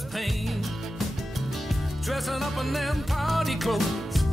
endless pain. Dressing up in them party clothes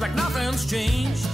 like nothing's changed.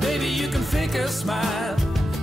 Baby, you can fake a smile,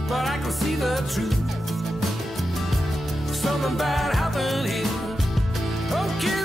but I can see the truth. Something bad happened here. Oh, okay,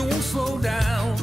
you won't slow down.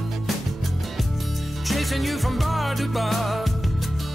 Chasing you from bar to bar,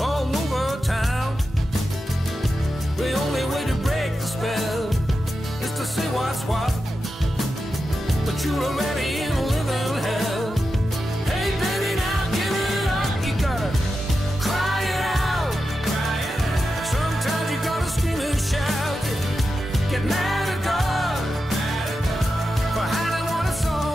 all over town. The only way to break the spell is to say what's what. But you're already in living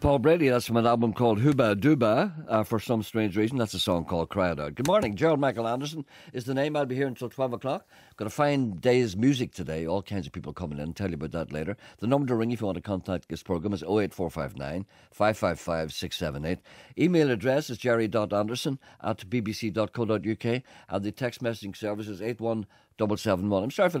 Paul Brady. That's from an album called Hooba Dooba. Uh, for some strange reason, that's a song called Cry It Out. Good morning. Gerald Michael Anderson is the name. I'll be here until 12 o'clock. Got a fine day's music today. All kinds of people coming in. Tell you about that later. The number to ring if you want to contact this programme is 08459 555 678. Email address is gerry.anderson at bbc.co.uk. And the text messaging service is 81 double seven. I'm sorry for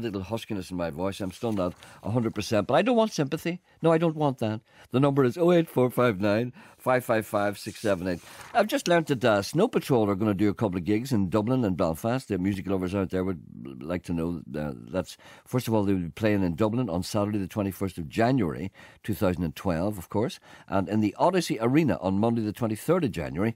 the little huskiness in my voice. I'm still not hundred percent, but I don't want sympathy. No, I don't want that. The number is 08459 555 678. I've just learnt that uh, Snow Patrol are going to do a couple of gigs in Dublin and Belfast. The music lovers out there would like to know uh, that's first of all they will be playing in Dublin on Saturday the 21st of January 2012, of course, and in the Odyssey Arena on Monday the 23rd of January.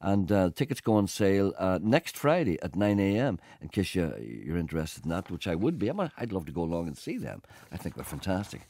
And uh, tickets go on sale uh, next Friday at 9 a.m. In case you, you're interested in that, which I would be. I'm, I'd love to go along and see them. I think they're fantastic.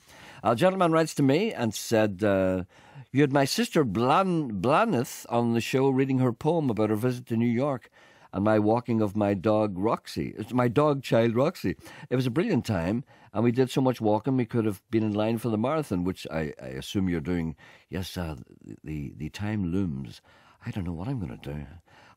A gentleman writes to me and said, uh, You had my sister Blan- Blaneth on the show reading her poem about her visit to New York and my walking of my dog Roxy. My dog child Roxy. It was a brilliant time, and we did so much walking we could have been in line for the marathon, which I, I assume you're doing. Yes, uh, the the time looms. I don't know what I'm going to do.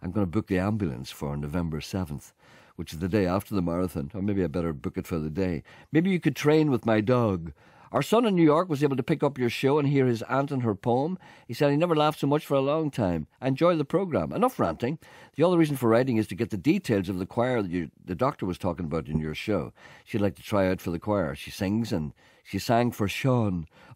I'm going to book the ambulance for November seventh, which is the day after the marathon, or maybe I better book it for the day. Maybe you could train with my dog. Our son in New York was able to pick up your show and hear his aunt and her poem. He said he never laughed so much for a long time. Enjoy the programme. Enough ranting. The other reason for writing is to get the details of the choir that you, the doctor was talking about in your show. She'd like to try out for the choir. She sings and she sang for Sean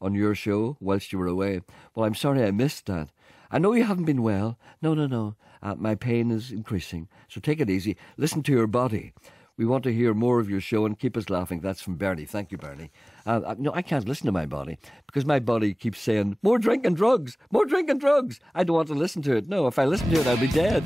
on your show whilst you were away. Well, I'm sorry I missed that. I know you haven't been well. No, no, no. Uh, my pain is increasing. So take it easy. Listen to your body. We want to hear more of your show and keep us laughing. That's from Bernie. Thank you, Bernie. Uh, no, I can't listen to my body because my body keeps saying, more drink and drugs, more drink and drugs. I don't want to listen to it. No, if I listen to it, I'll be dead.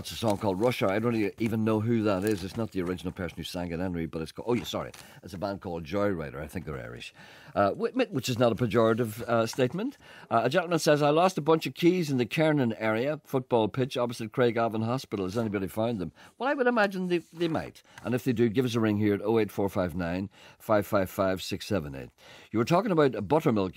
That's a song called Hour. I don't even know who that is. It's not the original person who sang it, Henry, but it's called. Oh, yeah, sorry. It's a band called Joyrider. I think they're Irish, uh, which is not a pejorative uh, statement. Uh, a gentleman says, I lost a bunch of keys in the Kernan area, football pitch opposite Craigavon Hospital. Has anybody found them? Well, I would imagine they, they might. And if they do, give us a ring here at 08459 555 678. You were talking about buttermilk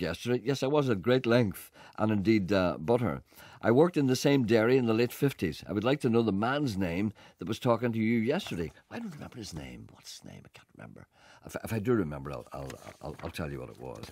yesterday. Yes, I was at great length, and indeed uh, butter. I worked in the same dairy in the late 50s. I would like to know the man's name that was talking to you yesterday. I don't remember his name. What's his name? I can't remember. If, if I do remember, I'll, I'll, I'll, I'll tell you what it was,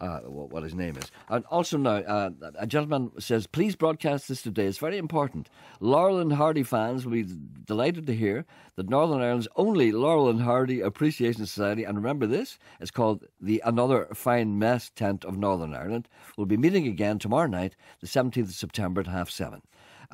uh, what, his name is. And also now, uh, a gentleman says, please broadcast this today. It's very important. Laurel and Hardy fans will be delighted to hear that Northern Ireland's only Laurel and Hardy Appreciation Society, and remember this, it's called the Another Fine Mess Tent of Northern Ireland, will be meeting again tomorrow night, the 17th of September at half seven.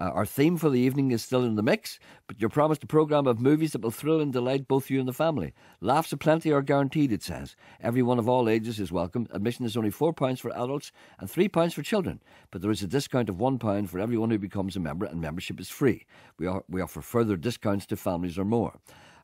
Uh, our theme for the evening is still in the mix, but you're promised a programme of movies that will thrill and delight both you and the family. Laughs aplenty are guaranteed, it says. Everyone of all ages is welcome. Admission is only £4 for adults and £3 for children, but there is a discount of £1 for everyone who becomes a member, and membership is free. We, are, we offer further discounts to families or more.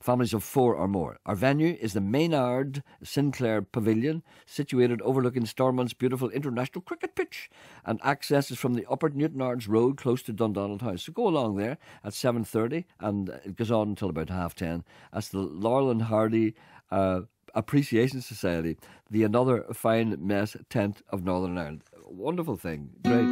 Families of four or more. Our venue is the Maynard Sinclair Pavilion, situated overlooking Stormont's beautiful international cricket pitch, and access is from the Upper Newtownards Road, close to Dundonald House. So go along there at seven thirty, and it goes on until about half ten. That's the Laurel and Hardy. Uh, Appreciation Society, the another fine mess tent of Northern Ireland. Wonderful thing, great,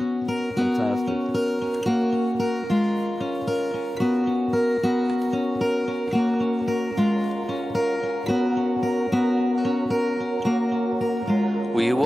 fantastic.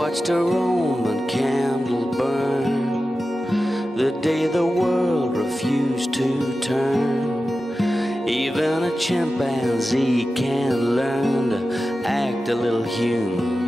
Watched a Roman candle burn the day the world refused to turn. Even a chimpanzee can learn to act a little human.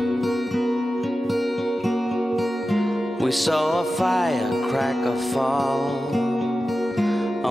We saw a firecracker fall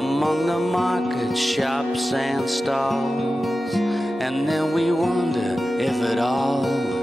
among the market shops and stalls, and then we wondered if it all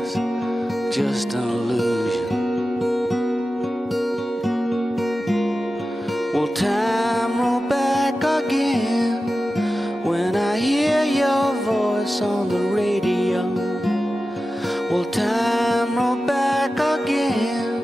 just an illusion. Will time roll back again when I hear your voice on the radio? Will time roll back again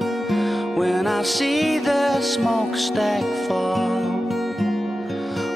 when I see the smokestack fall?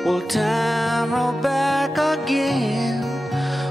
Will time roll back again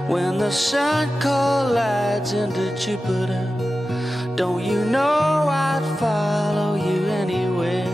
when the sun collides into Jupiter? Don't you know I'd follow you anywhere?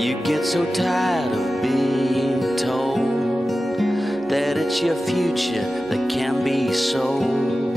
You get so tired of being told that it's your future that can be sold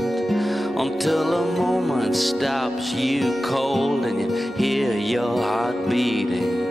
until a moment stops you cold and you hear your heart beating.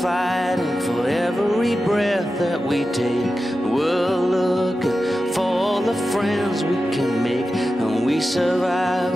Fighting for every breath that we take. We're looking for the friends we can make, and we survive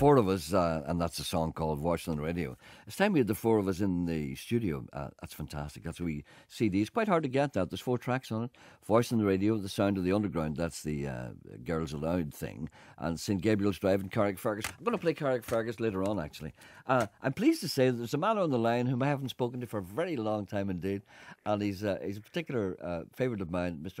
us, uh, and that's a song called Voice on the Radio. It's time we had the four of us in the studio. Uh, that's fantastic. That's a wee CD. It's quite hard to get that. There's four tracks on it Voice on the Radio, The Sound of the Underground. That's the uh, Girls Aloud thing. And St. Gabriel's Drive and Carrickfergus. I'm going to play Carrickfergus later on, actually. Uh, I'm pleased to say that there's a man on the line whom I haven't spoken to for a very long time indeed. And he's, uh, he's a particular uh, favourite of mine, Mr.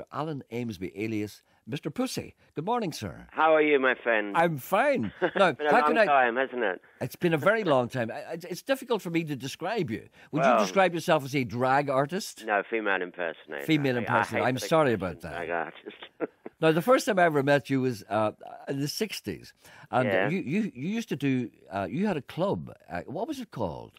Alan Amsby, alias Mr. Pussy. Good morning, sir. How are you, my friend? I'm fine. Now, Been a long I? time, hasn't it? It's been a very long time. It's difficult for me to describe you. Would you Well- describe yourself as a drag artist? No, female impersonator. Female impersonator. I'm sorry about that. drag artist. Now, the first time I ever met you was uh, in the '60s, and Yeah. you, you you used to do. Uh, you had a club. Uh, what was it called?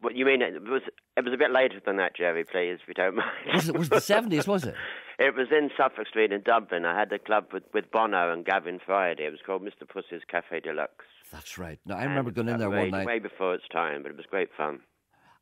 what you mean? It was it was a bit later than that, Gerry. Please, if you don't mind. Was it was the '70s? Was it? It was in Suffolk Street in Dublin. I had a club with, with Bono and Gavin Friday. It was called Mr. Pussy's Cafe Deluxe. That's right. Now I remember And going in there way, one night. Way before its time, but it was great fun.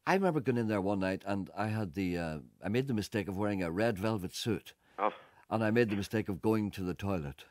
I remember going in there one night, and I had the. Uh, I made the mistake of wearing a red velvet suit, Oh, and I made the mistake of going to the toilet,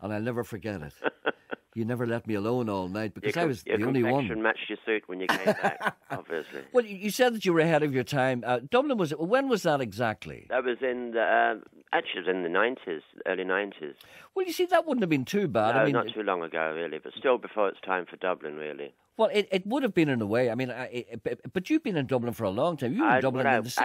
and I'll never forget it. you never let me alone all night because your, I was the only one. matched your suit when you came back, obviously. Well, you said that you were ahead of your time. Uh, Dublin was when was that exactly? That was in the, uh, actually it was in the 90s, early 90s. Well, you see, that wouldn't have been too bad. no, I mean, not too long ago, really, but still before its time for Dublin, really. well, it, it would have been in a way. I mean, I, it, but- you've been in Dublin for a long time. You were in Dublin well, in the I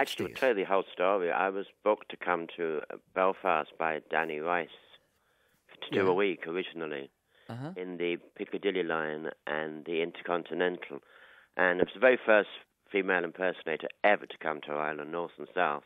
actually sixties. tell you the whole story. I was booked to come to Belfast by Danny Rice to do Yeah. a week originally Uh-huh. in the Piccadilly line and the Intercontinental, and it was the very first female impersonator ever to come to Ireland, North and South.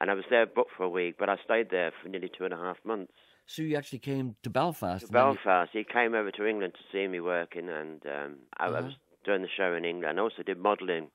And I was there booked for a week, but I stayed there for nearly two and a half months. So you actually came to Belfast. To then you- Belfast, he came over to England to see me working, and um, I, I Uh-huh. was doing the show in England. I also did modelling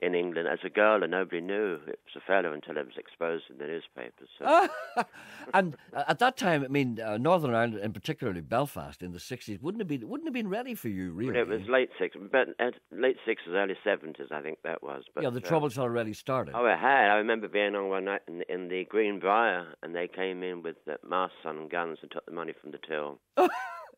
in England as a girl, and nobody knew it was a fella until it was exposed in the newspapers. So. and uh, at that time, I mean, uh, Northern Ireland, and particularly Belfast in the sixties, wouldn't have been wouldn't have been ready for you, really. It was late six, but uh, late sixties, early seventies, I think that was. But yeah, the uh, troubles already started. Oh, it had. I remember being on one night in, in the Green Briar, and they came in with the masks on and guns and took the money from the till.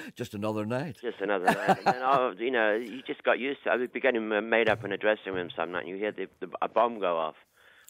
Just another night. Just another night. And then, oh, you know, you just got used to it. I was beginning uh, made up in a dressing room some night, and you hear the, the, a bomb go off.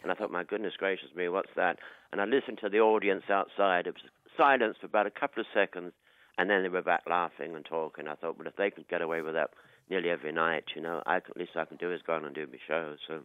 And I thought, my goodness gracious me, what's that? And I listened to the audience outside. It was silence for about a couple of seconds, and then they were back laughing and talking. I thought, well, if they could get away with that nearly every night, you know, I, at least I can do is go on and do my show. So,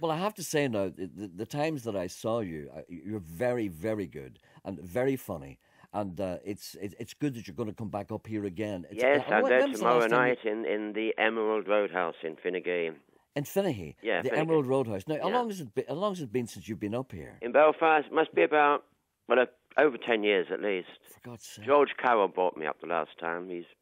Well, I have to say now, the, the, the times that I saw you, you're very, very good and very funny. And uh, it's it, it's good that you're going to come back up here again. It's, yes, uh, I'm there tomorrow you- night in, in the Emerald Roadhouse in Finnegan. in Finaghy, Yeah, the Finnegan. Emerald Roadhouse. Now, how long has it been? How long has it been since you've been up here? In Belfast, must be about, well, uh, over 10 years at least. For God's sake! George Carroll brought me up the last time. He's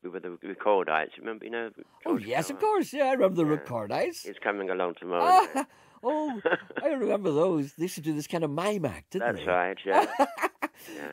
with the recordites. Remember, you know? oh George yes, of course. Yeah, I remember the recordites. He's coming along tomorrow. Ah, oh, I remember those. They used to do this kind of mime act, didn't That's they? right, yeah.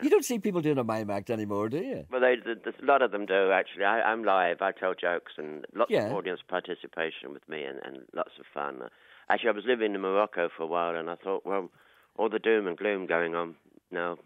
You don't see people doing a mime act anymore, do you? well, they, th th- a lot of them do, actually. I, I'm live. I tell jokes and lots Yeah. of audience participation with me and, and lots of fun. Actually, I was living in Morocco for a while and I thought, well, all the doom and gloom going on now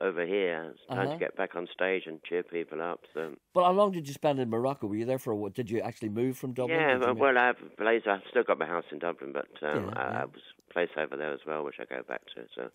over here. It's time Uh-huh. to get back on stage and cheer people up. So But how long did you spend in Morocco? Were you there for a what? Did you actually move from Dublin? Yeah, well, well, I have a place. I've still got my house in Dublin, but um, Yeah, I, yeah. I was a place over there as well, which I go back to. So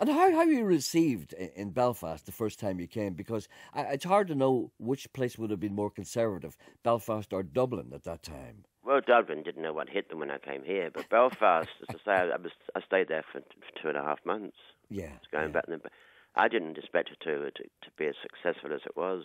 And how how were you received in Belfast the first time you came? Because I, it's hard to know which place would have been more conservative, Belfast or Dublin at that time. Well, Dublin didn't know what hit them when I came here, but Belfast, as I say, I, was, I stayed there for, for two and a half months. Yeah, Going yeah. back then, but I didn't expect it to, to to be as successful as it was.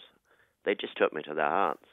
They just took me to their hearts.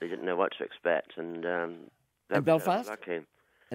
They didn't know what to expect, and um, In was Belfast? lucky.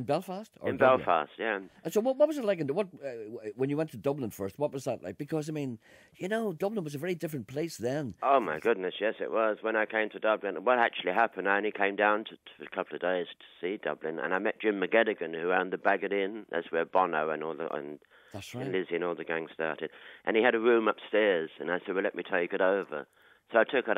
In Belfast or in Dublin? Belfast, yeah. And so, what, what was it like? In, what uh, when you went to Dublin first? What was that like? Because I mean, you know, Dublin was a very different place then. Oh my goodness, yes, it was. When I came to Dublin, what actually happened? I only came down to, to a couple of days to see Dublin, and I met Jim McGettigan, who owned the Baggot Inn. That's where Bono and all the and, That's and. Lizzy and all the gang started. And he had a room upstairs, and I said, "Well, let me take it over." So I took it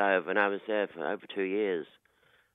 over, and I was there for over two years.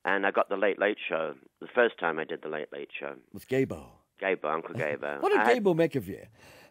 And I got the Late Late Show. The first time I did the Late Late Show, With Gaybo. Gaybo, Uncle Gaybo. What did I had- Gaybo make of you?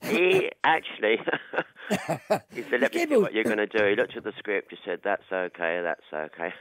he actually he said, "Let me see what you're going to do." He looked at the script. He said, "That's okay. That's okay.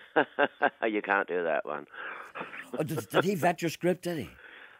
you can't do that one." Oh, did, did he vet your script? Did he?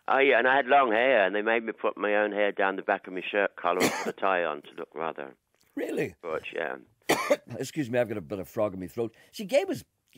Oh yeah, and I had long hair, and they made me put my own hair down the back of my shirt collar and put a tie on to look rather Really? But Yeah. Excuse me, I've got a bit of frog in my throat. See, Gabe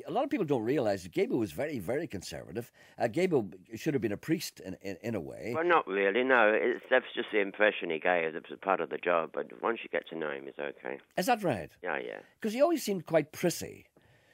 A lot of people don't realise that Gaybo was very, very conservative. Uh, Gaybo should have been a priest in, in, in a way. Well, not really. No, it's, that's just the impression he gave. It was part of the job. But once you get to know him, he's okay. Is that right? Yeah, yeah. Because he always seemed quite prissy,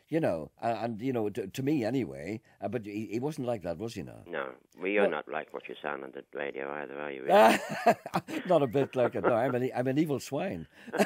you know, and, and you know, to, to me anyway. Uh, but he, he wasn't like that, was he? Now, No, well, you're Well- not like what you sound on the radio either, are you? Really? not a bit like it. No, I'm an, I'm an evil swine.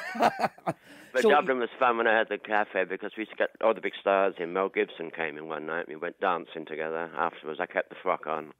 But So- Dublin was fun when I had the cafe because we used to get all the big stars in. Mel Gibson came in one night and we went dancing together afterwards. I kept the frock on.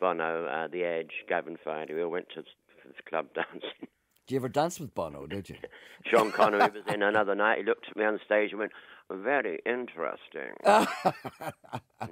Bono, uh, The Edge, Gavin Friday. We all went to the club dancing. Do you ever dance with Bono? Did you? Sean Connery was in another night. He looked at me on stage and went, very interesting.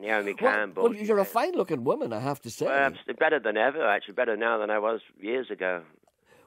Naomi Well, Campbell. well, you're a fine-looking woman, I have to say. Well, better than ever, actually. Better now than I was years ago.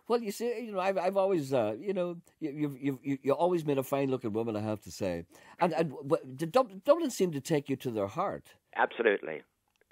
Well, you see, you know, I've, I've always, uh, you know, you, you've, you've, you, you always been a fine-looking woman, I have to say. And and Dublin seemed to take you to their heart. Absolutely.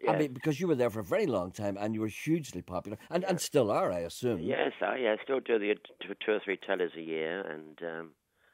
I mean, because you were there for a very long time and you were hugely popular, and, and still are, I assume. Yes, I yeah, still do the two, two or three tellers a year, and um,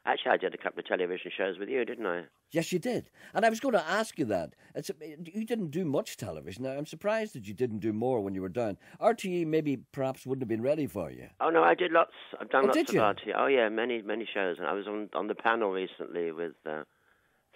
actually I did a couple of television shows with you, didn't I? Yes, you did. And I was going to ask you that. It's, you didn't do much television. I'm surprised that you didn't do more when you were down. RTE maybe perhaps wouldn't have been ready for you. Oh no, I did lots. I've done Oh, lots of you? RT. Oh yeah, many many shows, and I was on on the panel recently with uh,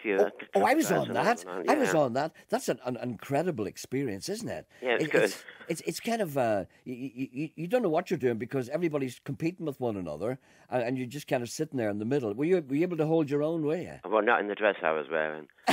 few. Oh, oh, I was on that. on, I was on that. That's an, an incredible experience, isn't it? Yeah, it's It- good. It's, it's, it's kind of, uh, you, you, you don't know what you're doing because everybody's competing with one another and, and you're just kind of sitting there in the middle. Were you, were you able to hold your own way? Well, not in the dress I was wearing.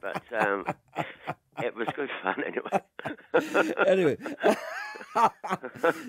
but um, it was good fun anyway. anyway,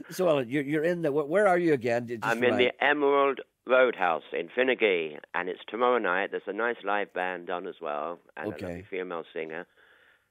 so Alan, you're, you're in the. Where, are you again? Just I'm in the Emerald Roadhouse in Finaghy, and it's tomorrow night. There's a nice live band on as well, and a lovely female singer.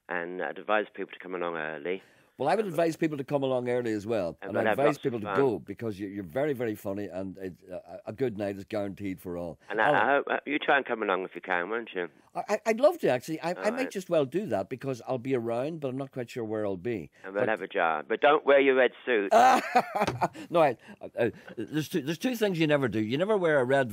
And I'd advise people to come along early. Well, I would advise people to come along early as well, And and I advise people to go because you're, you're very, very funny, and it, a, a good night is guaranteed for all. And I, I hope uh, you try and come along if you can, won't you? I, I'd love to actually. I, I might right. just well do that because I'll be around, but I'm not quite sure where I'll be. And we'll have a jar. But don't wear your red suit. Uh, no, I, uh, there's two, there's two things you never do. You never wear a red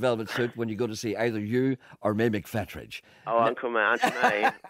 velvet suit when you go to see either you or May McFetridge. oh, Uncle May, Auntie May.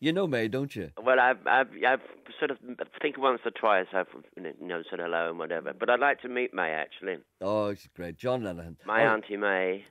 You know May, don't you? Well, I've, I've, I've sort of, think once or twice I've, you know, said hello and whatever. But I'd like to meet May, actually. Oh, it's great, John Lennon. My oh, Auntie May.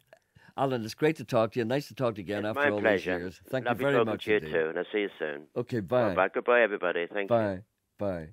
Alan, it's great to talk to you. Nice to talk to you again It's after all pleasure. these years. Thank you very much to you indeed. too, and I'll see you soon. Okay, bye. Bye. Goodbye, everybody. Thank you. Bye. Bye.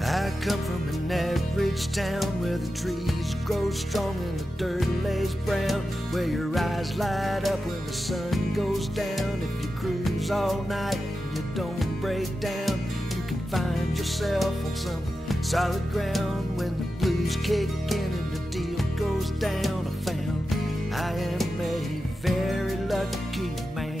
Yourself on some solid ground. When the blues kick in and the deal goes down, I found I am a very lucky man.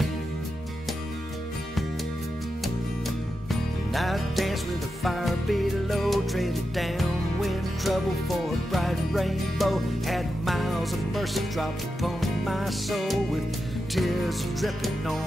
And I've danced with the fire below, traded down wind trouble for a bright rainbow. Had miles of mercy dropped upon my soul with tears dripping on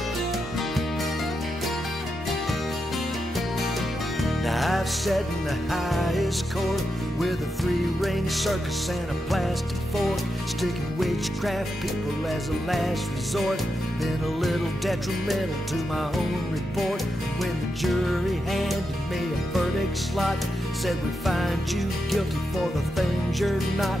circus and a plastic fork, sticking witchcraft people as a last resort. Been a little detrimental to my own report when the jury handed me a verdict slot. Said we find you guilty for the things you're not.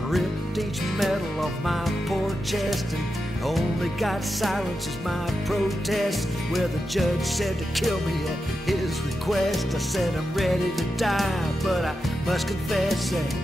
Ripped each metal off my poor chest and only got silence as my protest. where the judge said to kill me at his request. I said I'm ready to die, but I must confess that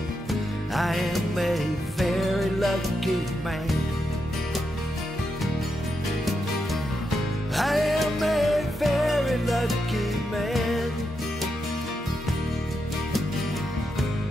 I am a very lucky man. I am a very lucky man.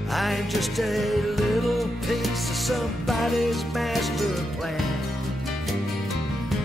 I am just a little piece of somebody's master plan.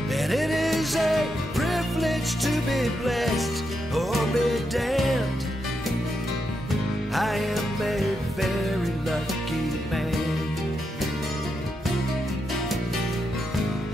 And it is a privilege to be blessed or be damned. I am a very lucky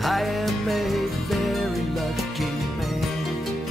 I am a very lucky man.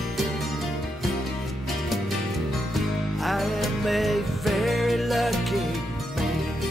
I am a very lucky man.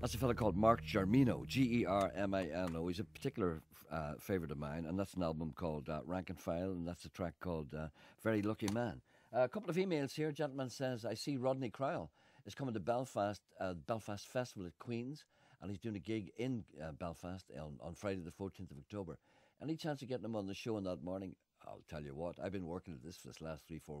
That's a fellow called Mark Germino, G E R M I N O. He's a particular uh, favourite of mine, and that's an album called uh, Rank and File, and that's a track called uh, Very Lucky Man. Uh, a couple of emails here. A gentleman says, I see Rodney Crowell is coming to Belfast, uh, Belfast Festival at Queen's, and he's doing a gig in uh, Belfast on, on Friday, the 14th of October. Any chance of getting him on the show on that morning? I'll tell you what, I've been working at this for this last three, four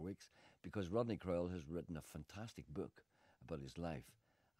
weeks because Rodney Crowell has written a fantastic book about his life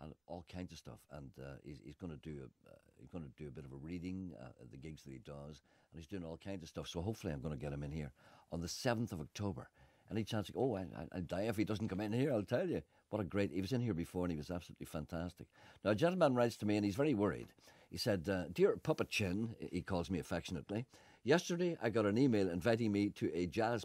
and all kinds of stuff. And uh, he's, he's going to do a, uh, he's going to do a bit of a reading uh, at the gigs that he does, and he's doing all kinds of stuff. So hopefully, I'm going to get him in here on the seventh of October. Any chance? Oh, I, I, I'll die if he doesn't come in here. I'll tell you. What a great! He was in here before, and he was absolutely fantastic. Now, a gentleman writes to me, and he's very worried. He said, uh, "Dear Puppet Chin," he calls me affectionately. Yesterday, I got an email inviting me to a jazz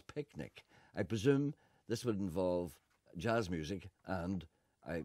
picnic. I presume this would involve jazz music and I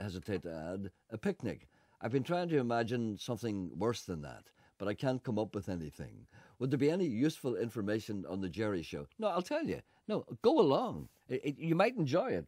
hesitate to add, a picnic. I've been trying to imagine something worse than that, but I can't come up with anything. Would there be any useful information on the Gerry Show? No, I'll tell you. No, go along. It, it, you might enjoy it.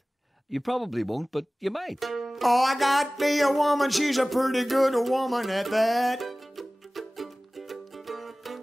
You probably won't, but you might. Oh, I got me a woman, she's a pretty good woman at that.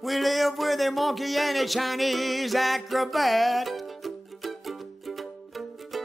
We live with a monkey and a Chinese acrobat.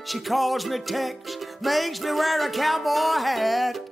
She calls me Tex, makes me wear a cowboy hat.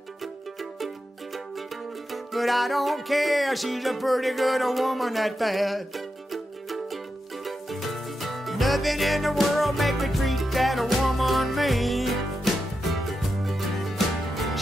But I don't care, she's a pretty good woman at that. Nothing in the world make me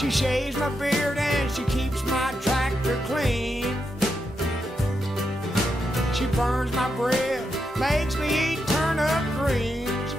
She shaves my beard and she keeps my tractor clean. She burns my bread, makes me eat turnip greens.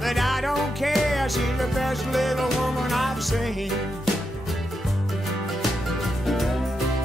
But I don't care, she's the best little woman I've seen.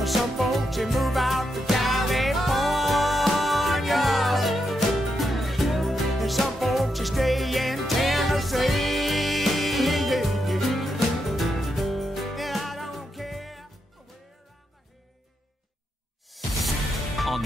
Some folks they move out to California,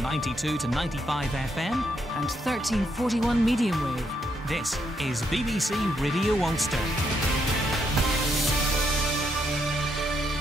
92 to 95 FM. and 1341 medium wave. This is BBC Radio Ulster.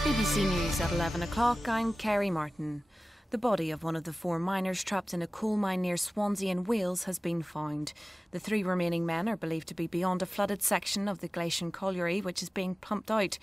BBC News at 11 o'clock. I'm Kerry Martin. The body of one of the four miners trapped in a coal mine near Swansea in Wales has been found. The three remaining men are believed to be beyond a flooded section of the Gleision Colliery, which is being pumped out.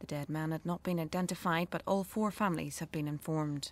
The dead man had not been identified, but all four families have been informed.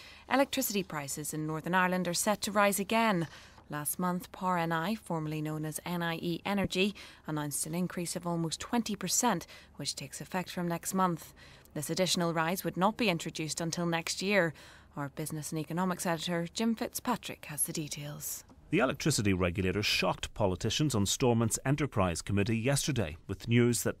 Electricity prices in Northern Ireland are set to rise again. Last month, Power NI, formerly known as NIE Energy, announced an increase of almost 20%, which takes effect from next month. This additional rise would not be introduced until next year. Our business and economics editor, Jim Fitzpatrick, has the details. The electricity regulator shocked politicians on Stormont's Enterprise Committee yesterday with news that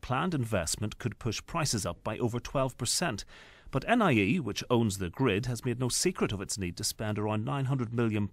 planned investment could push prices up by over 12%. But NIE, which owns the grid, has made no secret of its need to spend around £900 million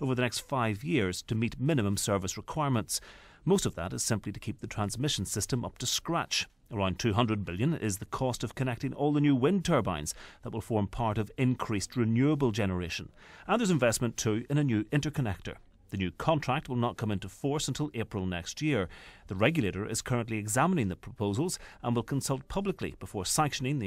over the next five years to meet minimum service requirements. Most of that is simply to keep the transmission system up to scratch. Around 200 billion is the cost of connecting all the new wind turbines that will form part of increased renewable generation. And there's investment too in a new interconnector. The new contract will not come into force until April next year. The regulator is currently examining the proposals and will consult publicly before sanctioning the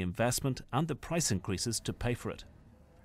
investment and the price increases to pay for it.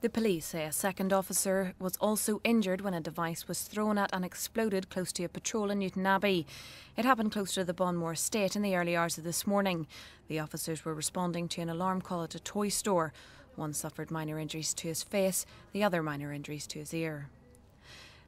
The police say a second officer was also injured when a device was thrown at and exploded close to a patrol in Newtownabbey. It happened close to the Bawnmore estate in the early hours of this morning. The officers were responding to an alarm call at a toy store. One suffered minor injuries to his face, the other minor injuries to his ear.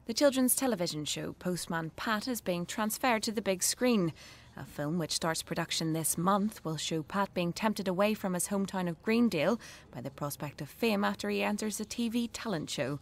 The children's television show Postman Pat is being transferred to the big screen. A film which starts production this month will show Pat being tempted away from his hometown of Greendale by the prospect of fame after he enters a TV talent show.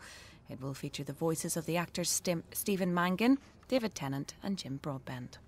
It will feature the voices of the actors Stim- Stephen Mangan, David Tennant, and Jim Broadbent.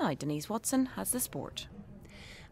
Now, Denise Watson has the sport.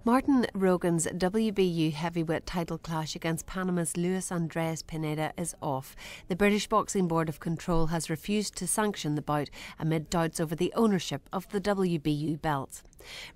Martin Rogan's WBU heavyweight title clash against Panama's Luis Andres Pineda is off. The British Boxing Board of Control has refused to sanction the bout amid doubts over the ownership of the WBU belt.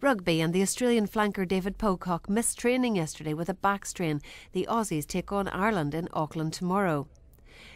Rugby and the Australian flanker David Pocock missed training yesterday with a back strain. The Aussies take on Ireland in Auckland tomorrow.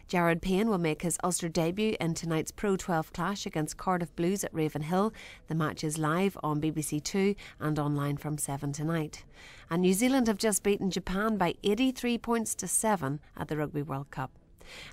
Jared Payne will make his Ulster debut in tonight's Pro 12 clash against Cardiff Blues at Ravenhill. The match is live on BBC Two and online from 7 tonight. And New Zealand have just beaten Japan by 83 points to 7 at the Rugby World Cup.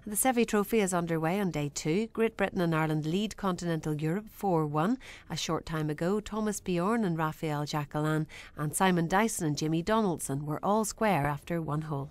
The Seve Trophy is underway on day two. Great Britain and Ireland lead continental Europe 4 1. A short time ago, Thomas Bjorn and Raphael Jacquelin and Simon Dyson and Jamie Donaldson were all square after one hole.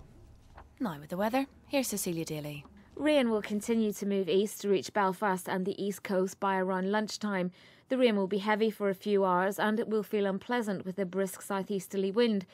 Now, with the weather, here's Cecilia Daly. Rain will continue to move east to reach Belfast and the east coast by around lunchtime. The rain will be heavy for a few hours and it will feel unpleasant with a brisk southeasterly wind.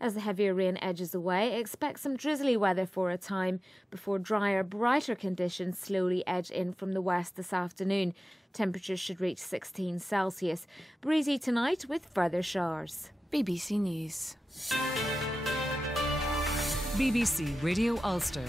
As the heavier rain edges away, expect some drizzly weather for a time before drier, brighter conditions slowly edge in from the west this afternoon. Temperatures should reach 16 Celsius. Breezy tonight with further showers. BBC News. BBC Radio Ulster.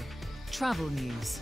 Travel News.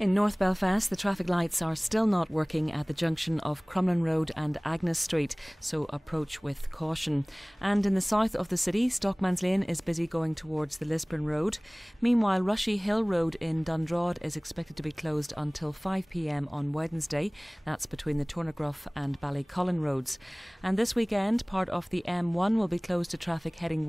In North Belfast, the traffic lights are still not working at the junction of Crumlin Road and Agnes Street, so approach with caution. And in the south of the city, Stockman's Lane is busy going towards the Lisburn Road. Meanwhile, Rushy Hill Road in Dundrod is expected to be closed until 5 pm on Wednesday. That's between the Tornagrough and Ballycolin roads. And this weekend, part of the M1 will be closed to traffic heading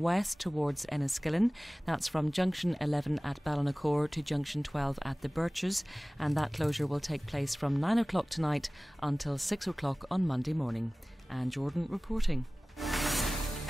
west towards Enniskillen. That's from junction 11 at Ballinacor to junction 12 at the Birches and that closure will take place from 9 o'clock tonight until 6 o'clock on Monday morning. Anne Jordan reporting.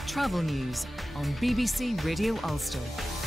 Travel News on BBC Radio Ulster.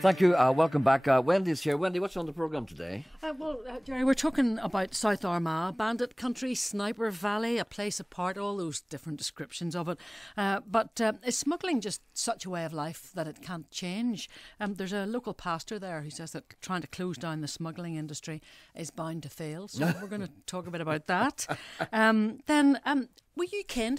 Thank you. Uh, welcome back. Uh, Wendy's here. Wendy, what's on the programme today? Uh, well, uh, Gerry, we're talking about South Armagh, Bandit Country, Sniper Valley, a place apart, all those different descriptions of it. Uh, but uh, is smuggling just such a way of life that it can't change? Um, there's a local pastor there who says that trying to close down the smuggling industry is bound to fail. So we're going to talk a bit about that. Um, then, um, were you caned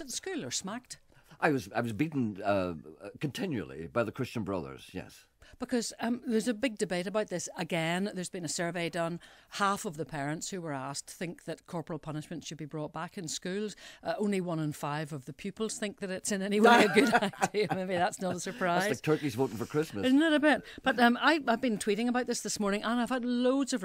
at school or smacked? I was I was beaten uh, continually by the Christian Brothers. Yes. Because um, there's a big debate about this again. There's been a survey done. Half of the parents who were asked think that corporal punishment should be brought back in schools. Uh, only one in five of the pupils think that it's in any way a good idea. Maybe that's not a surprise. That's like turkeys voting for Christmas. Isn't it a bit? But um, I, I've been tweeting about this this morning, and I've had loads of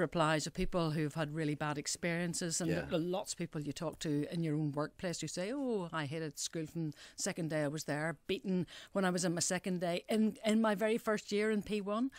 replies of people who've had really bad experiences, and Yeah. lots of people you talk to in your own workplace who say, "Oh, I hated school from second day I was there, beaten when I was in my second day in in my very first year in P one."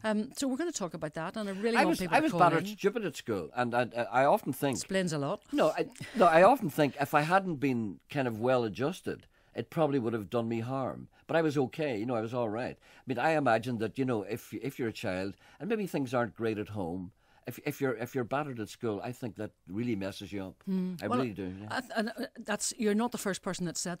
Um, so we're going to talk about that, and I really Mm-hmm. I want was people I was battered stupid at school, and I, I often think explains a lot. No, I, no, I often think if I hadn't been kind of well adjusted, it probably would have done me harm. But I was okay, you know, I was all right. I mean, I imagine that you know, if if you're a child and maybe things aren't great at home, if if you're if you're battered at school, I think that really messes you up. Hmm. I Well, really do. yeah. Th- uh, that's you're not the first person that said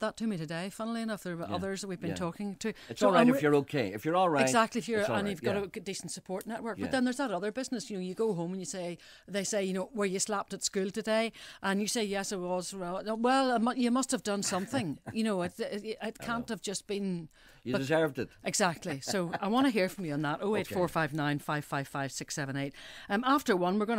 that to me today. Funnily enough, there are Yeah. others that we've been Yeah. talking to. It's So all right if you're okay. If you're all right, exactly. If you're and right, you've got a decent support network. But then there's that other business. You know, you go home and you say they say, you know, were you slapped at school today? And you say yes, I was. Well, mu- you must have done something. you know, it, it, it can't have just been. You but- deserved it. Exactly. So I want to hear from you on that. 08459 555 678. Um, after one, we're going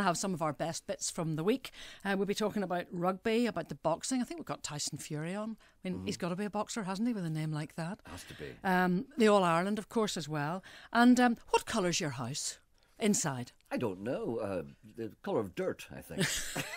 to have some of our best bits from the week. Uh, we'll be talking about rugby, about the boxing. I think we've got Tyson Fury on. I mean, he's got to be a boxer, hasn't he, with a name like that? Has to be. Um, the All Ireland, of course, as well. And um, what colour's your house? Inside. I don't know. Uh, the colour of dirt, I think.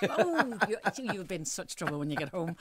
oh, you, you'll be in such trouble when you get home.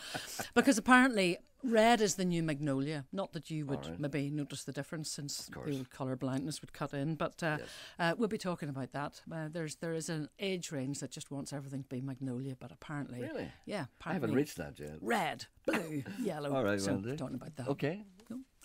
Because apparently red is the new magnolia. Not that you would right. maybe notice the difference since the old colour blindness would cut in. But uh, uh, we'll be talking about that. Uh, there's There is an age range that just wants everything to be magnolia, but apparently. Really? Yeah. Apparently I haven't reached that yet. Red, blue, yellow. All right, so well, do. talking about that. Okay.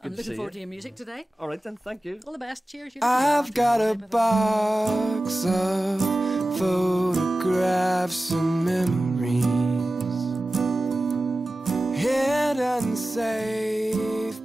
Cool. Good I'm to looking see forward you. to your music today. All right, then. Thank you. All the best. Cheers. you I've got a box of photographs and memories hidden safe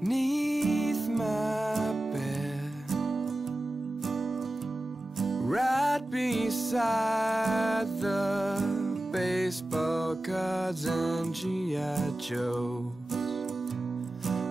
beneath my bed, right beside the baseball cards and GI Joes.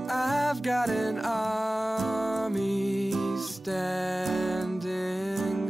I've got an army standing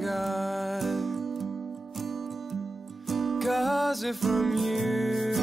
guard. Cause if from you.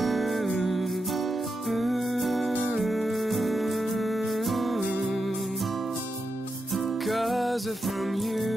Mm-hmm. Cause if from you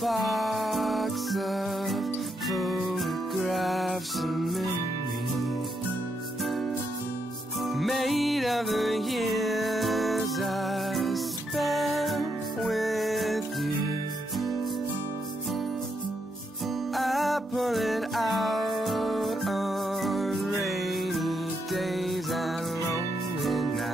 got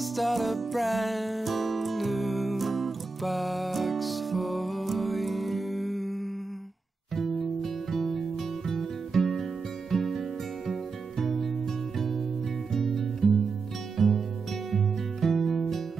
start a brand new box for you.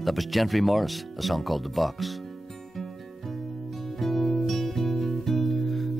That was Gentry Morris, a song called The Box.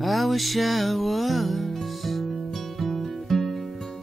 I wish I was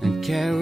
in Carrickfergus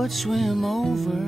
would swim over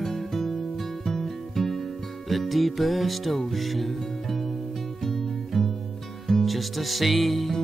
the deepest ocean just to see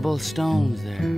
marble stones there.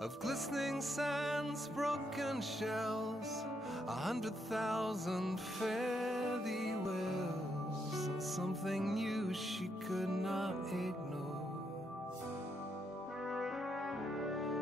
of glistening sands, broken shells, a hundred thousand fare wells, and something new she could not ignore.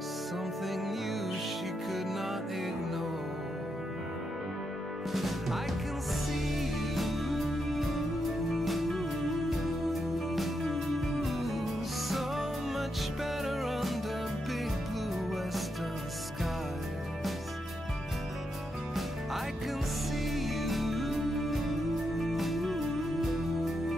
Something new she could not ignore. I can see you.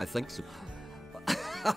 I think so.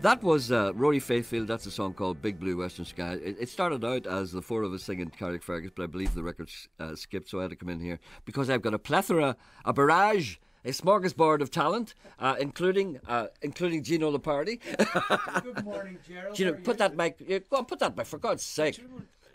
that was uh, Rory Faithfield. That's a song called Big Blue Western Sky. It, it started out as the four of us singing Carrickfergus, but I believe the record uh, skipped, so I had to come in here because I've got a plethora, a barrage. A smorgasbord of talent, uh, including uh, including Gino Lepardi. Good morning, Gerald. Gino, put that mic. Go on, put that mic for God's sake.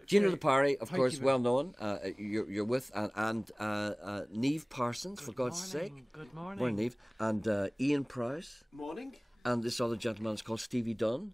Gino Lepari, of Thank course, you well known. Uh, you're, you're with and, and uh, uh, Niamh Parsons, for God's sake. Good morning. Morning, Neve. And uh, Ian Prowse. Morning. And this other gentleman is called Stevie Dunne,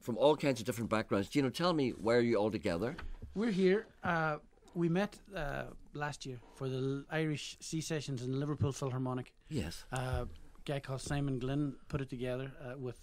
from all kinds of different backgrounds. Gino, tell me where are you all together? We're here. Uh, we met uh, last year for the Irish Sea Sessions in Liverpool Philharmonic. Yes. Uh, a guy called Simon Glynn put it together uh, with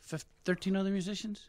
fif- 13 other musicians.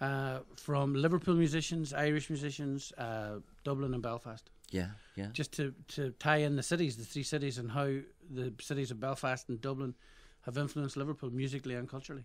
Uh, from Liverpool musicians, Irish musicians, uh, Dublin and Belfast. Yeah, yeah. Just to, to tie in the cities, the three cities, and how the cities of Belfast and Dublin have influenced Liverpool musically and culturally.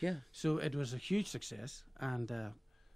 Yeah. So it was a huge success, and uh,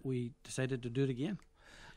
we decided to do it again.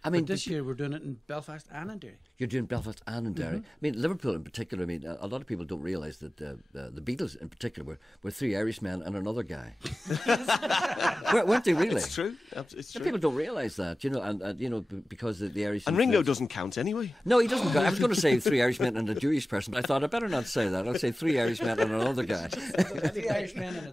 I mean, But this year we're doing it in Belfast and in Derry. You're doing Belfast and in Derry. Mhm. I mean, Liverpool in particular. I mean, a, a lot of people don't realise that uh, uh, the Beatles in particular were, were three Irishmen and another guy. Wer- weren't they really? It's true. Abs- It's true. People don't realise that, you know, and, and you know because the, the Irish And Ringo influence- doesn't count anyway. No, he doesn't. go- I was going to say three Irishmen and a Jewish person, but I thought I better not say that. I'll say three Irishmen and another guy. the Irishman and a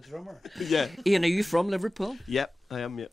drummer. Yeah. Ian, are you from Liverpool? Yep, I am. Yeah.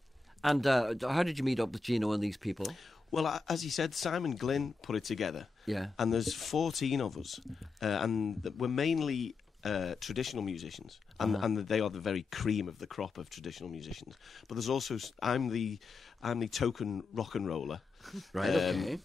And uh, how did you meet up with Gino and these people? Well, as he said, Simon Glynn put it together. Yeah. And there's 14 of us, uh, and we're mainly uh, traditional musicians, and Uh-huh. and they are the very cream of the crop of traditional musicians. But there's also I'm the I'm the token rock and roller. Right, okay.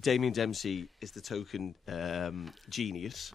Damien Dempsey is the token um, genius.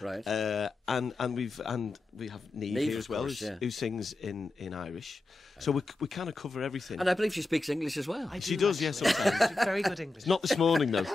Right. Uh, and and we've and we have Neve, Niamh, here as well, course, yeah. who sings in in Irish. So we we kind of cover everything. And I believe she speaks English as well. she does, yes, sometimes. Very good English. Not this morning though.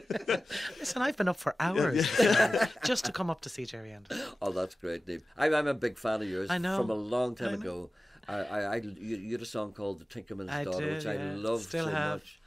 Listen, I've been up for hours Yeah. this just to come up to see Gerry Anderson. Oh, that's great, Niamh. I'm, I'm a big fan of yours. I know. From a long time I know. ago. I, I, I, you, you had a song called The Tinkerman's I Daughter, did, which I yeah. love Still so have. much.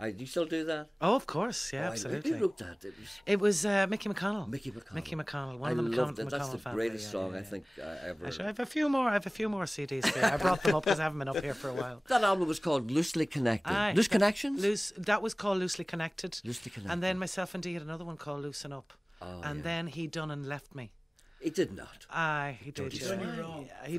I, do you still do that? Oh, of course, yeah, Oh, I- absolutely. Who wrote that? It was It was uh, Mickey McConnell. Mickey McConnell. Mickey McConnell. One I of the McConnell, loved it. That's McConnell the family, greatest yeah, song yeah, I think I ever. Actually, I have a few more. I have a few more CDs you. I brought them up because I haven't been up here for a while. That album was called Loosely Connected. Aye, Loose that- Connections? Loose. That was called Loosely Connected. Loosely Connected. And then myself and Dee had another one called Loosen Up. Oh, and yeah. then he done and left me. He did not. Aye, he did. Dirty yeah. Done you wrong. Yeah, he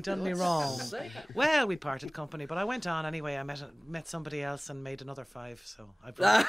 done me wrong. Well, we parted company, but I went on anyway. I met met somebody else and made another five. So I brought,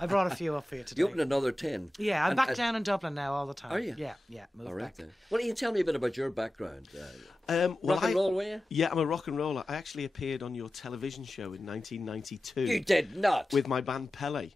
I brought a few up for you today. You opened another tin. Yeah, I'm And- back and- down in Dublin now all the time. Are you? Yeah, yeah. Moved All right back. then. Well, you tell me a bit about your background. Uh, Um, well, rock and I- roll, were you? Yeah, I'm a rock and roller. I actually appeared on your television show in 1992. You did not. With my band Pele.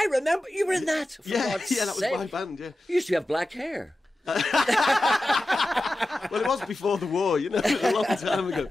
I remember you were in that. For Yeah, God's yeah, that was sake. my band. Yeah. You used to have black hair. well, it was before the war, you know, a long time ago.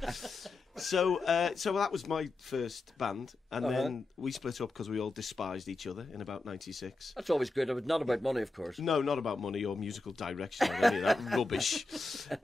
So, uh, so that was my first band, and Uh-huh. then we split up because we all despised each other in about '96. That's always good. But not about money, of course. No, not about money or musical direction or any of that rubbish.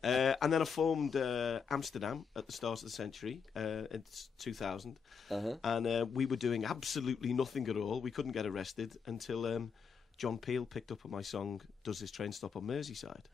Uh, and then I formed uh, Amsterdam at the start of the century. Uh, it's 2000, Uh-huh. and uh, we were doing absolutely nothing at all. We couldn't get arrested until um, John Peel picked up on my song "Does This Train Stop on Merseyside,"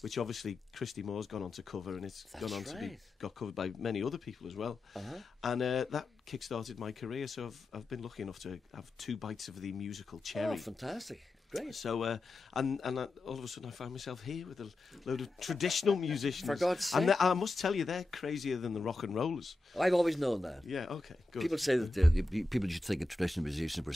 which obviously Christy Moore's gone on to cover, and it's That's gone on to be got covered by many other people as well. Uh-huh. And uh, that kick-started my career. So I've I've been lucky enough to have two bites of the musical cherry. Oh, fantastic. Great. So, uh, and and uh, all of a sudden, I find myself here with a load of traditional musicians. For God's And sake. they- I must tell you, they're crazier than the rock and rollers. I've always known that. Yeah. Okay. Good. People say that the, the people used to think that traditional musicians were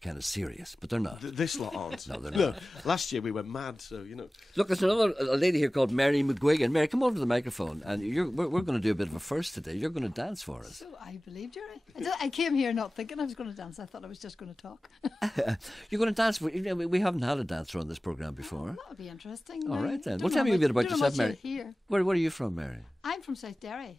kind of serious, but they're not. Th- this lot aren't. No, they're no. not. Last year we went mad, so you know. Look, there's another a lady here called Mary McGuigan. Mary, come over to the microphone, and you're, we're, we're going to do a bit of a first today. You're going to dance for us. So I believe Gerry. I came here not thinking I was going to dance. I thought I was just going to talk. You're going to dance for. You know, we we haven't had a dancer on this program oh, before. that would be interesting. All right then. Well, tell me a bit about yourself, Mary. Here, Where Where are you from, Mary? I'm from South Derry.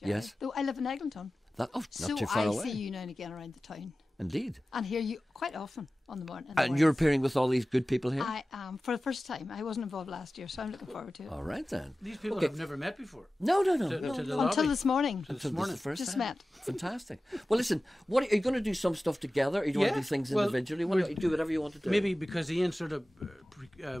Gerry. Yes. Though I live in Eglinton. That, oh, not so too far I away. see you now and again around the town Indeed. and hear you quite often on the morning. And mornings. you're appearing with all these good people here. I am for the first time. I wasn't involved last year, so I'm looking forward to it. All right then. These people Okay. I've never met before. No, no, no. To, no. to the Until this morning. To this morning. the first Just time. met. Fantastic. Well, listen. What are, are you going to do? Some stuff together? Or you want Yeah, to do things well, individually? What, we're- do whatever you want to do. Maybe because Ian sort of uh, uh,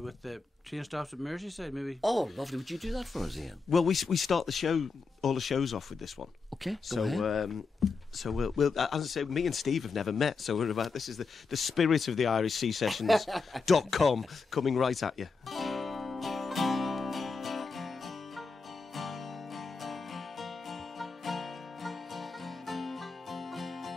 with the train stops at Merseyside, maybe. Oh, lovely. Would you do that for us, Ian? Well, we we start the show, all the shows off with this one. Okay, go So, ahead. um, so we'll, we'll, uh, as I say, me and Steve have never met, so we're about this is the, the spirit of the Irish Sea Sessions dot com coming right at you.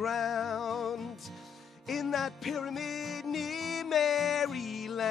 Ground in that pyramid near Maryland.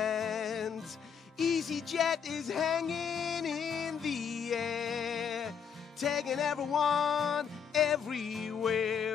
EasyJet is hanging in the air, taking everyone everywhere.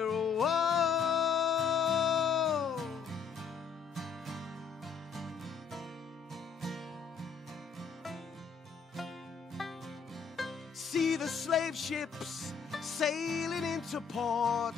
See the slave ships sailing into port.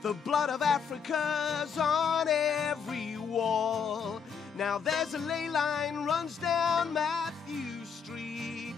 The blood of Africa's on every wall. Now there's a ley line runs down Mathew Street.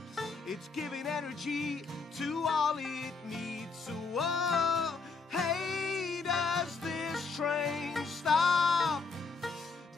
It's giving energy to all it needs. So, whoa, hey, does this train stop?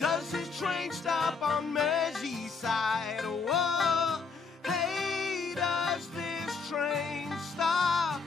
Does this train stop on Merseyside? Whoa, hey, does this train stop?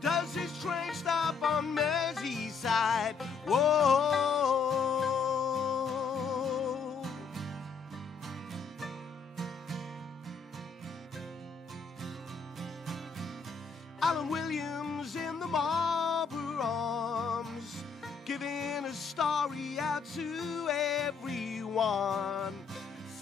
Does this train stop on Merseyside? Whoa. Alan Williams in the Marlborough Arms, giving a story out to everyone.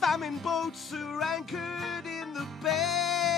Famine boats are anchored in the bay,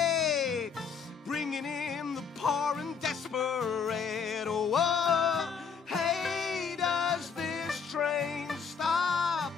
bringing in the poor and desperate. Oh, hey, does this train stop?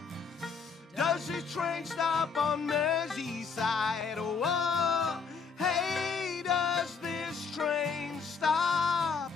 Does this train stop on Merseyside? Oh, hey, does this train stop?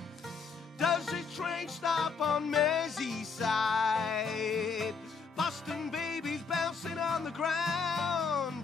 Does this train stop on Merseyside? Boston babies bouncing on the ground.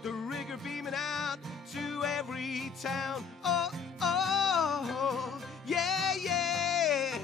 The rigor beaming out to every town. Oh, oh, yeah, yeah.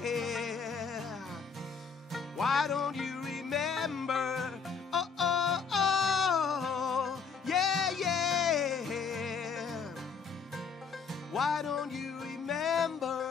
Why don't you remember? Oh, oh, oh, yeah, yeah. Why don't you remember?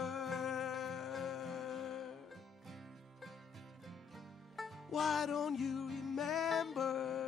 Why don't you remember?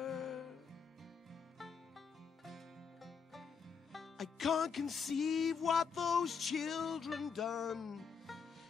Can't conceive what those children done.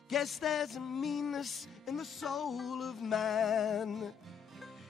Guess there's a meanness in the soul of man.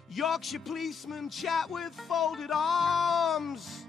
Yorkshire policemen chat with folded arms.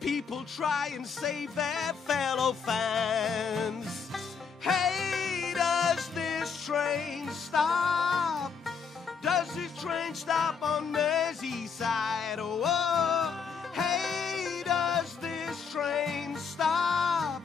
People try and save their fellow fans. Hey, does this train stop? Does this train stop on Merseyside? Oh, oh. hey, train stop?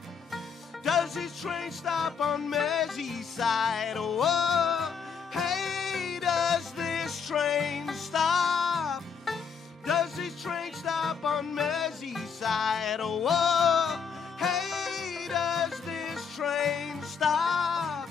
Does this train stop on Merseyside? Oh, hey, does this train stop? Does this train stop on Merseyside? Oh, hey, does this train stop?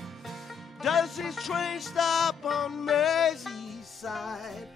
Does this train stop on Merseyside?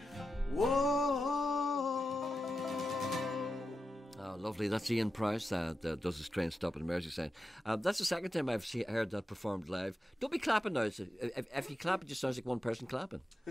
Whoa. Lovely. That's Ian Prowse. Uh, that does his train stop in Merseyside. Uh, that's the second time I've see, heard that performed live. Don't be clapping now. If, if you clap, it just sounds like one person clapping.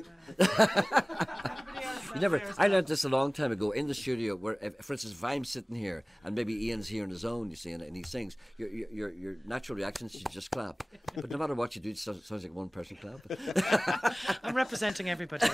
you never. I learned this a long time ago in the studio. Where, if, for instance, if I'm sitting here and maybe Ian's here on his own, you see, and, and he sings, your, your your natural reaction is you just clap. But no matter what you do, it sounds, sounds like one person clapping. I'm representing everybody.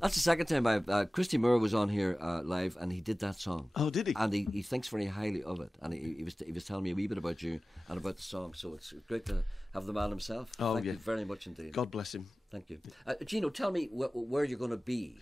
That's the second time I've. Uh, Christy Moore was on here uh, live, and he did that song. Oh, did he? And he, he thinks very highly of it, and he, he was he was telling me a wee bit about you and about the song. So it's great to have the man himself. Oh, Thank yeah. you very much indeed. God bless him. Thank you, uh, Gino. Tell me wh- where you're going to be.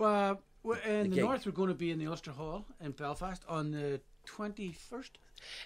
Uh, in The the, north, we're going to be in the Ulster Hall in Belfast on the twenty first.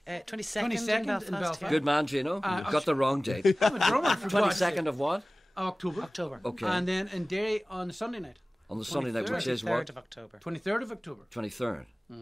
Uh, 22nd, 22nd in Belfast. Belfast. yeah. Good man, Gino. Uh, You've got the wrong date. I'm a drummer, for Twenty God's sake. second of what? October. October. Okay. And then in Derry on Sunday night. On the Sunday night, which is what? 23rd what? of October. 23rd of October. 23rd. Mm-hmm.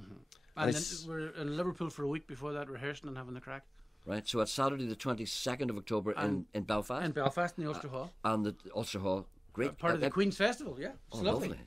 And And then we're in Liverpool for a week before that, rehearsing and having the crack. Right, so it's Saturday the 22nd of October in, in Belfast. in Belfast in the Ulster Hall. And the Ulster Hall. Great. Uh, part of the Uh, Queen's Festival, yeah. It's oh, lovely.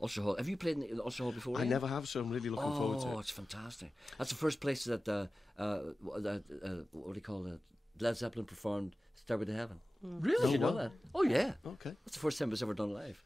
Ulster Hall. Have you played in the, Ulster Hall before? I Ian? never have, so I'm really looking oh, forward to it. Oh, it's fantastic. That's the first place that, uh, uh, that uh, what do you call it? Led Zeppelin performed Stairway to Heaven. Really? Did you know wow. that? Oh, yeah. Okay. That's the first time it was ever done live.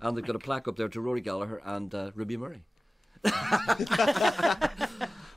And they've got a plaque up there to Rory Gallagher and uh, Ruby Murray.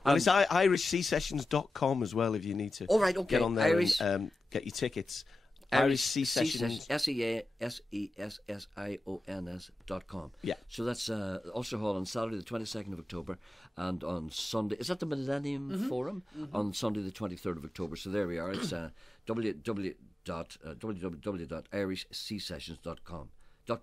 And it's i- irishseasessions.com as well if you need to All right, okay. get on there Irish- and um, get your tickets. Irish Irish Sea Sea Sessions, Sessions. S E A S E S S I O N S dot com. Yeah. So that's uh, Ulster Hall on Saturday the twenty second of October, and on Sunday is that the Millennium Mhm. Forum Mhm. on Sunday the twenty third of October. So there we are. It's uh, www dot uh, www dot irishseasessions dot com dot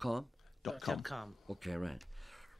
com dot com. Dot com. Okay, right,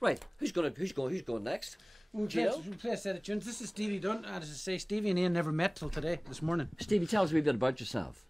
right. Who's going? Who's going? Who's going next? We'll play, we'll play a set of tunes. This is Stevie Dunne. And as I say, Stevie and Ian never met till today, this morning. Stevie, tell us a wee bit about yourself.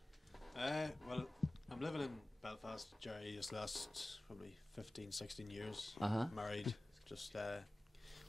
Uh, well, I'm living in Belfast, Gerry, this last probably 15, 16 years. Uh-huh. Married. Just, uh,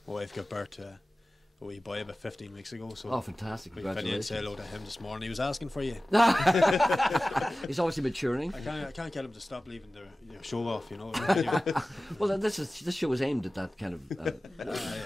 my wife gave birth to a, wee boy about 15 weeks ago. So Oh, fantastic. We went in and say hello to him this morning. He was asking for you. He's obviously maturing. I can't, I can't get him to stop leaving the you know, show off, you know. well, this is this show was aimed at that kind of uh,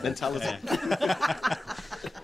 mentality.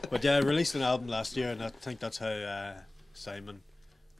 but yeah, I released an album last year, and I think that's how uh, Simon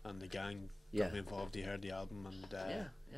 and the gang Yeah. got me involved. He heard the album and uh, Yeah, yeah.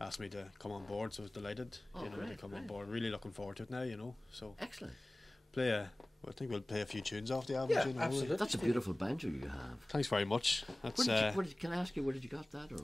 asked me to come on board, so I was delighted. Oh, you know, to come on board. Really looking forward to it now. You know, so excellent. Play a. I think we'll play a few tunes off the album. you know. That's a beautiful banjo you have. Thanks very much. That's Where did you, uh, where did, can I ask you where did you got that? Or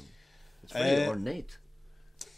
it's very Uh, ornate.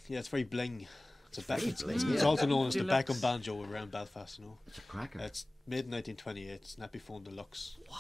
yeah, it's very bling. It's, a It's very Beck- it's, bling, it's, yeah. also known as the Deluxe. Beckham banjo around Belfast. You know, it's a cracker. It's made in 1928. It's an Epiphone Deluxe. Wow.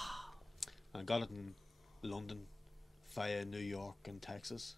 I got it in London, via New York and Texas.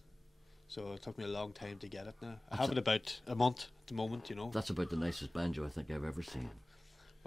So it took me a long time to get it. Now I That's have a- it about a month at the moment. You know. That's about the nicest banjo I think I've ever seen.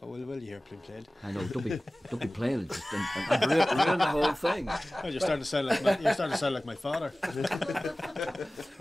Well, will, will you hear it played? I know. Don't be don't be playing it just and, and, and ruin, ruin the whole thing. Oh, you're starting to sound like my, you're starting to sound like my father.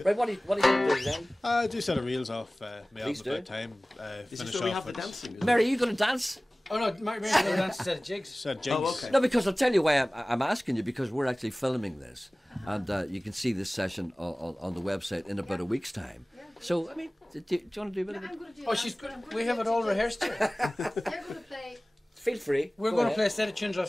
right, what are you, what are you doing then? I do set of reels off uh, my Please album about do. time. Uh, Is this finish where we have the dancing, is it? Mary, are you going to dance? Oh no, Mary, Mary's going to dance a set of jigs. Set Oh, jigs. No, because I'll tell you why I'm, I'm asking you because we're actually filming this, and uh, you can see this session on, on, on the website in about a week's time. So, I mean, do, do you want to do a bit of it? Oh, she's good. We have it all rehearsed here. Feel free. We're Go going ahead. to play a set of tunes off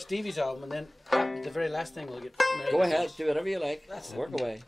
Stevie's album, and then at the very last thing we'll get. Go ahead, dance. do whatever you like. That's it. Work away.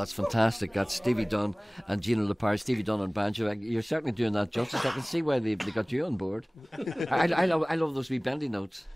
That's fantastic. That's Stevie Dunne and Gino Lupari. Stevie Dunne on banjo. You're certainly doing that justice. I can see why they, they got you on board. I, I, love, I love those wee bendy notes.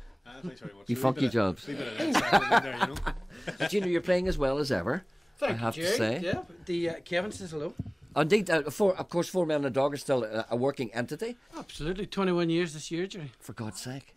Thanks very much. You funky jobs. wee of Led Zeppelin in there, you know? Gino, you're playing as well as ever. Thank I have you, to say. Yeah, the uh, Kevin says hello. Indeed, uh, for, of course, Four Men and a Dog are still a, a working entity. Absolutely, 21 years this year, Gerry. For God's sake.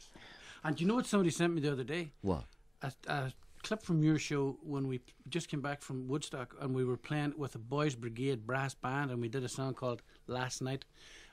And you know what somebody sent me the other day? What? A, a clip from your show when we just came back from Woodstock and we were playing with a Boys Brigade brass band and we did a song called Last Night.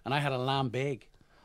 And I had a lambeg.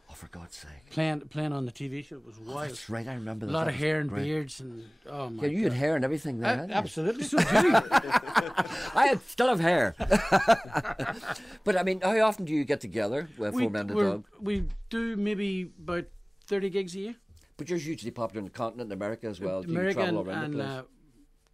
Oh, for God's sake. Playing, playing on the TV show. It was wild. Oh, that's right, I remember that. A lot That of hair and great. beards and oh my Yeah, you had hair and everything there. Uh, absolutely, so. I had, still have hair. but I mean, how often do you get together with we, Four Men and a Dog? we do maybe about 30 gigs a year. But you're hugely popular in the continent, in America as well. Do you America travel and, around and the place? uh,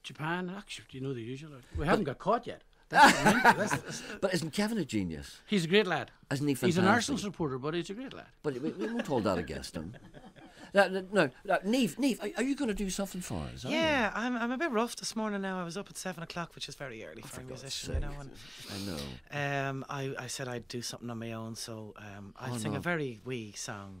Japan. Actually, do you know the usual. We haven't got caught yet. That's what I mean. That's- that's- but isn't Kevin a genius? He's a great lad. Isn't he He's an? Arsenal supporter, but he's a great lad. But we, we won't hold that against him. No, Niamh, Niamh, are, are you going to do something for us? Yeah, I'm, I'm a bit rough this morning now. I was up at seven o'clock, which is very early for, a God's musician, you know. And, I know. Um, I, I said I'd do something on my own, so um, I'll Oh, sing no. a very wee song,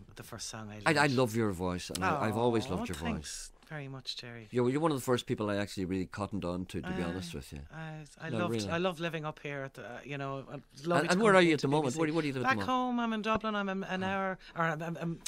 the first song I I. I love your voice, and I, I've always loved your thanks voice. Very much, Gerry. You're, you're one of the first people I actually really cottoned on to, to be Uh, honest with you. I, I No, loved, really. I love living up here. At the, uh, you know, uh, And- and where are you at the moment? Where where do you live at the Back home, I'm in Dublin. I'm a- an hour or a,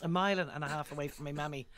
a, a mile and a half away from my mammy.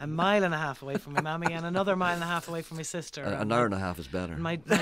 A mile and a half away from my mammy, and another mile and a half away from my sister. A- an hour and a half is better. My, my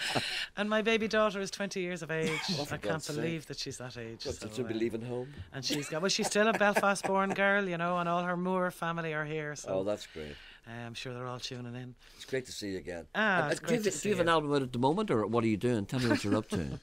and my baby daughter is 20 years of age. Oh, I can't God's sake. believe that she's that age. Got so, to be uh, leaving home. and she's got well, she's still a Belfast-born girl, you know, and all her Moore family are here. So Oh, that's great. Uh, I'm sure they're all tuning in. It's great to see you again. Ah, Uh, it's do, you great have, do you have an album out at the moment, or what are you doing? Tell me what you're up to.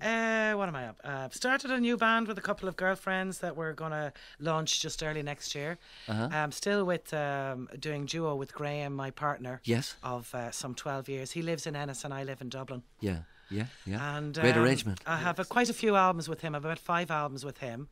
Uh, what am I up? Uh, started a new band with a couple of girlfriends that we're going to launch just early next year. Uh-huh. I'm still with um, doing duo with Graham, my partner. Yes. Of uh, some 12 years. He lives in Ennis and I live in Dublin. Yeah, yeah, yeah. And Great um, arrangement. I have uh, quite a few albums with him. I've about five albums with him,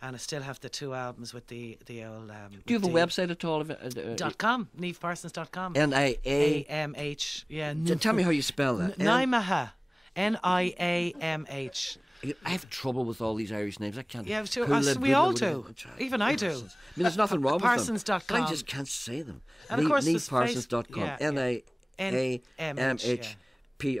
and I still have the two albums with the the old. Um, Do you have a website at all? Of it? Uh, uh, Dot com, niamhparsons.com. N I A- M H. Yeah. Tell me how you spell that. Nimaha. N I A M H. I have trouble with all these Irish names. I can't. Yeah, so, Hula, us- we all do. Even I do. I mean, there's nothing wrong with them. Parsons.com. I just can't say them. And of course NiamhParsons.com. N I A M H P.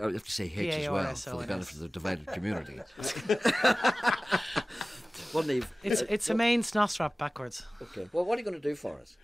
I have to say H as well for the benefit of the divided community. well, Niamh. It's it's a main snostrap backwards. Okay. Well, what are you going to do for us?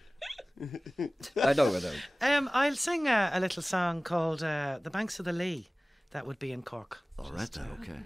I know, I know. Um, I'll sing a, a little song called uh, "The Banks of the Lee." That would be in Cork. All right, then. Okay.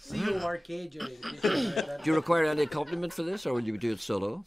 C O R K, Gerry. Do you require any accompaniment for this, or will you do it solo?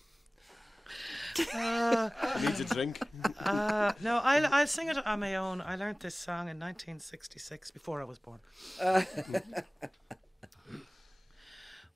Uh, Needs a drink. Uh, no, I'll I'll sing it on my own. I learned this song in 1966 before I was born.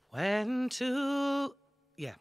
When two, yeah,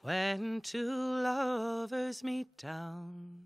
when two lovers meet down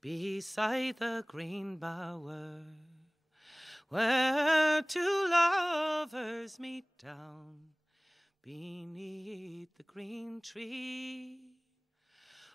beside the green bower, where two lovers meet down beneath the green tree.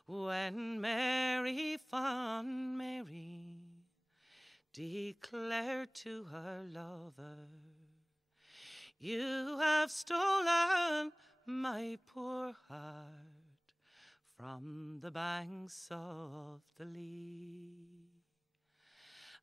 When Mary, fond Mary, declared to her lover, You have stolen my poor heart from the banks of the Lee.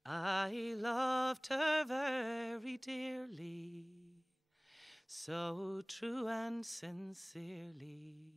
I loved her very dearly, so true and sincerely.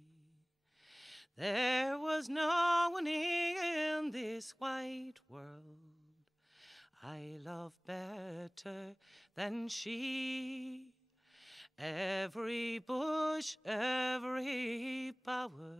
There was no one in this wide world I loved better than she. Every bush, every bower,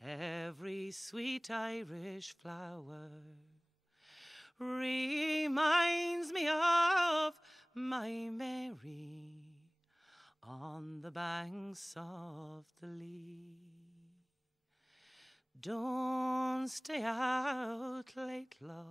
every sweet Irish flower reminds me of my Mary on the banks of the Lee. Don't stay out late, love,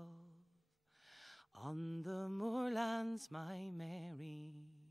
on the moorlands, my Mary.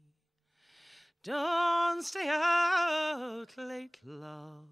Don't stay out late, love,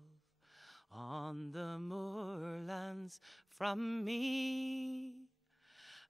on the moorlands from me.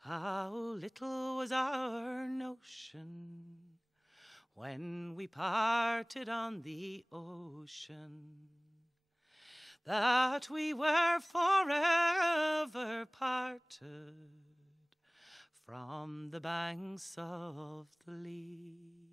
How little was our notion when we parted on the ocean that we were forever parted from the banks of the Lee.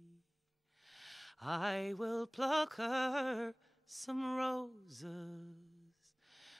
I will pluck her some roses,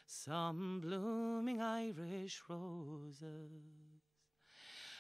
some blooming Irish roses.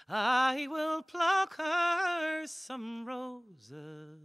I will pluck her some roses,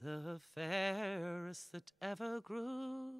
the fairest that ever grew,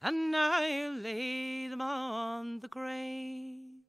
and I'll lay them on the grave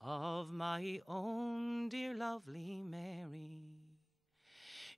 of my own dear lovely Mary.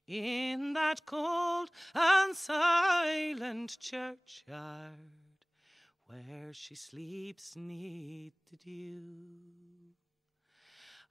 In that cold and silent churchyard where she sleeps neath the dew.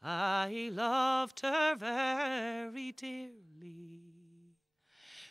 I loved her very dearly,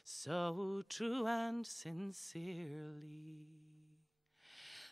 so true and sincerely.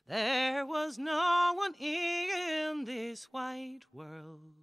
There was no one in this wide world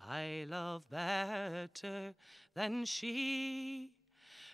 I love better than she.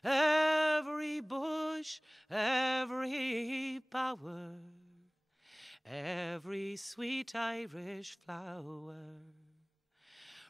Every bush, every bower, every sweet Irish flower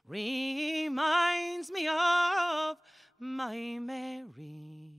reminds me of my Mary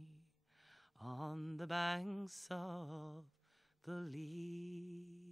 on the banks of the Lee.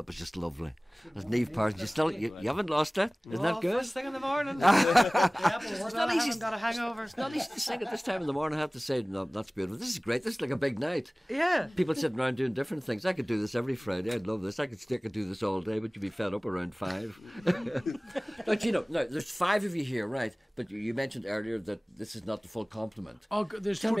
That was just lovely. There's Niamh Parsons. You still you, you haven't lost it. Isn't Oh, that good? First thing in the morning. it's It's not easy. got a hangover. It's not easy to sing at this time in the morning. I have to say, no, that's beautiful. This is great. This is like a big night. Yeah. People sitting around doing different things. I could do this every Friday. I'd love this. I could stick and do this all day, but you'd be fed up around five. but you know, no, there's five of you here, right? But you, you mentioned earlier that this is not the full complement. Oh, there's Tell me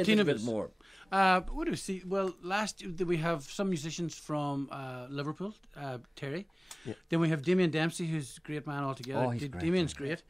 a 14 little of bit us. more. Uh, what do we see? Well, last year we have some musicians from uh, Liverpool, uh, Terry. Yeah. Then we have Damien Dempsey, who's a great man altogether. Oh, he's Da- great, Damien's great.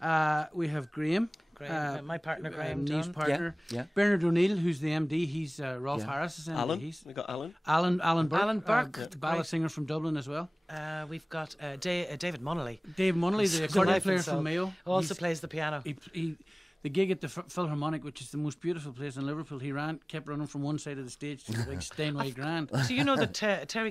Uh, we have Graham. Graham, uh, my partner, uh, Graham Niamh's Dunne. partner. Yeah, yeah. Bernard O'Neill, who's the MD. He's uh, Rolf Yeah. Harris. Is MD. Alan. He's We got Alan. Alan Alan Burke. Alan uh, Burke, the ballad singer from Dublin as well. Uh, we've got uh, Da- uh, David Munnelly. Dave Munnelly, the accordion player and from Mayo. Also He's- plays the piano. He, he, the gig at the Philharmonic, which is the most beautiful place in Liverpool, he ran, kept running from one side of the stage to the big Steinway Grand. So you know that Ter- Terry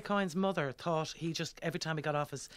Coyne's mother thought he just every time he got off his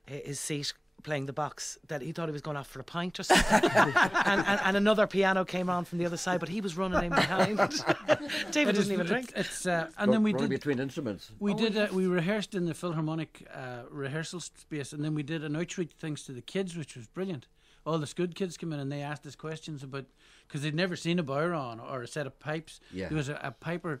his seat playing the box that he thought he was going off for a pint or something, and, and and another piano came on from the other side, but he was running in behind. David It is- doesn't even drink. It's uh, and then we did between instruments. we Oh, did uh, we rehearsed in the Philharmonic uh, rehearsal space, and then we did an outreach things to the kids, which was brilliant. All the Scouse kids came in and they asked us questions about because they'd never seen a bodhrán or a set of pipes. Yeah. There was a, a piper.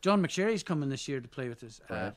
John McSherry's coming this year to play with us uh, Right.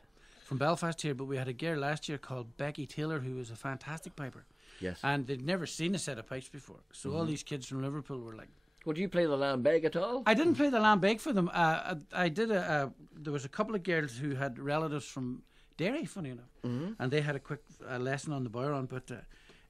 from Belfast here, but we had a girl last year called Becky Taylor who was a fantastic piper. Yes. And they'd never seen a set of pipes before, so all Mhm. these kids from Liverpool were like, Would you play the lambeg at all? I didn't play the lambeg for them. Uh, I, I did a, a. There was a couple of girls who had relatives from Derry, funny enough, Mhm. and they had a quick uh, lesson on the bodhrán. But uh,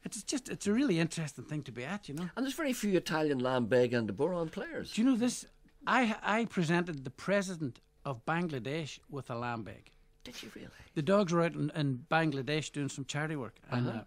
it's just it's a really interesting thing to be at, you know. And there's very few Italian lambeg and the bodhrán players. Do you know this? I I presented the president of Bangladesh with a lambeg. Did you really? The dogs were out in, in Bangladesh doing some charity work, and Uh-huh. uh,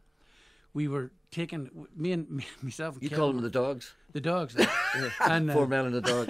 we were taking me and me, myself. And You Kevin call them the dogs? The dogs. uh, and, uh, Four men and a dog.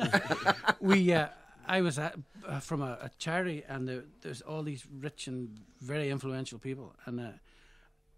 we uh, I was at, uh, from a, a charity, and the, there's all these rich and very influential people, and uh,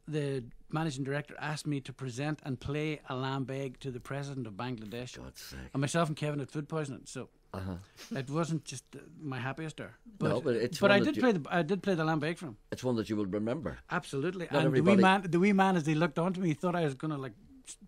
the managing director asked me to present and play a lambeg to the president of Bangladesh. God's sake. And myself and Kevin had food poisoning, so Uh-huh. it wasn't just my happiest hour. No, but it's but I did you- play the I did play the lambeg for him. It's one that you will remember. Absolutely. Not and the wee man, the wee man, as he looked onto me, he thought I was going to like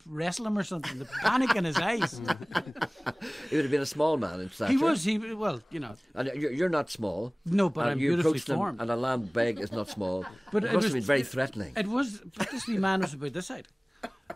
wrestle him or something. The panic in his eyes. He would have been a small man in stature. he was. He well, you know. And you're, you're not small. No, but I'm you beautifully formed. And a lambeg is not small. But it, it must was have been very it- threatening. It was, but this wee man was about this side,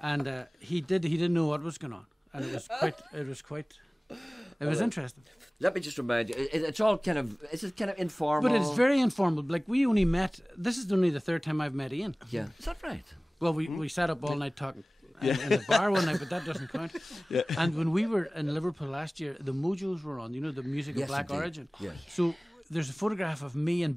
and uh, he did. He didn't know what was going on, and it was quite. It was quite. It was Well, interesting. Let me just remind you, it, it's all kind of, it's just kind of informal. But it's very informal. Like we only met. This is only the third time I've met Ian. Yeah, is that right? Well, we, we sat up all night talking in, Yeah. in the bar one night, but that doesn't count. Yeah. And when we were in Liverpool last year, the MOBOs were on. You know the music Yes, of Black indeed. Origin. Yes. So there's a photograph of me and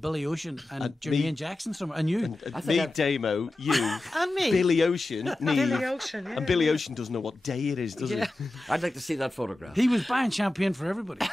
Billy Ocean and, And Jermaine Jackson somewhere, and you. And me, Damo, you, And me. Billy Ocean, Niamh, Billy Ocean, yeah. and Billy Ocean doesn't know what day it is, does Yeah. he? I'd like to see that photograph. He was buying champagne for everybody.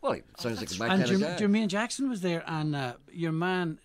well, it sounds like my and kind of Jerm- guy. Jermaine Jackson was there, and uh, your man.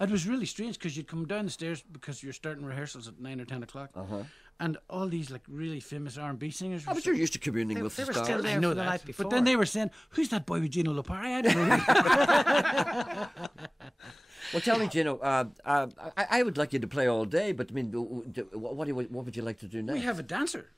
It was really strange because you'd come down the stairs because you're starting rehearsals at nine or ten o'clock, Uh-huh. And all these like really famous R and B singers. Oh, but you're used to communing They- with they the were still stars. there I know for the that, night but then they were saying, "Who's that boy with Gino Lupari?" I don't know. Well, tell me, Gino. Uh, uh, I, I would like you to play all day, but I mean, w- w- do- what, what, do what would you like to do next? we have a dancer.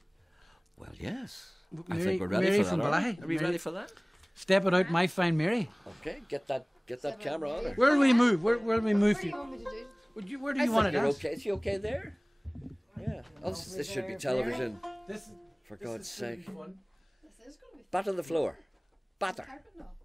Well, yes. I think we're ready Mary for from that. aren't we? Are we Mary- ready for that? Step it out, my fine Mary. Okay, get that get that camera on her. Where do we move? Where where will we move? You? Would you, where do I you want think to you're dance? okay. Is he okay there? Yeah. Oh, this, this should be television. This, For God's sake. fun. Bat on the floor. Batter.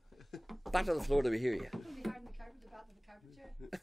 Bat on the floor to we hear you.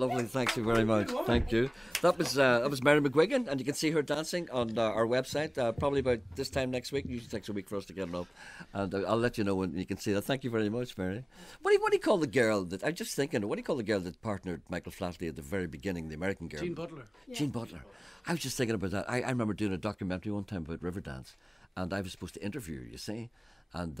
lovely! Thank you very much. Thank you. That was uh, that was Mary McGuigan, and you can see her dancing on uh, our website. Uh, probably about this time next week. It usually takes a week for us to get it up, and uh, I'll let you know when you can see that. Thank you very much, Mary. What do you, what do you call the girl that I'm just thinking? What do you call the girl that partnered Michael Flatley at the very beginning, the American girl? Jean Butler. Yeah. Jean Butler. I was just thinking about that. I, I remember doing a documentary one time about Riverdance, and I was supposed to interview her, you see. And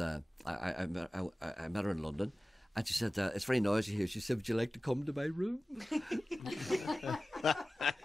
uh, I, I, I, met, I, I met her in London, and she said, uh, It's very noisy here. She said, Would you like to come to my room?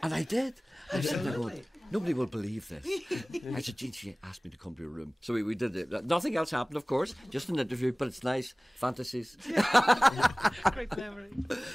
and I did. I was sitting there going, Nobody will believe this. I said, Gene, she asked me to come to her room. So we, we did it. Nothing else happened, of course, just an interview, but it's nice. Fantasies. Great memory.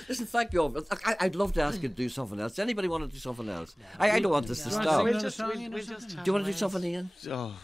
Listen, thank you all. I, I'd love to ask you to do something else. Does anybody want to do something else? I, I don't want this to Do you want to stop. sing Do another song, Ian, or something? you want to do something, Ian? Oh,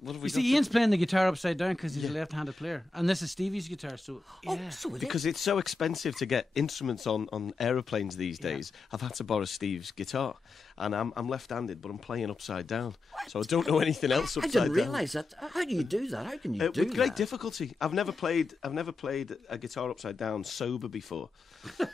what have we You see. Ian's playing the guitar upside down because he's a left-handed player, and this is Stevie's guitar. So, oh, so it because it's so expensive to get instruments on, on aeroplanes these days, I've had to borrow Steve's guitar, and I'm I'm left-handed, but I'm playing upside down, so I don't know anything else upside down. I didn't realise that. How do you do that? How can you Uh, do with great that? difficulty. I've never played. I've never played a guitar upside down sober before.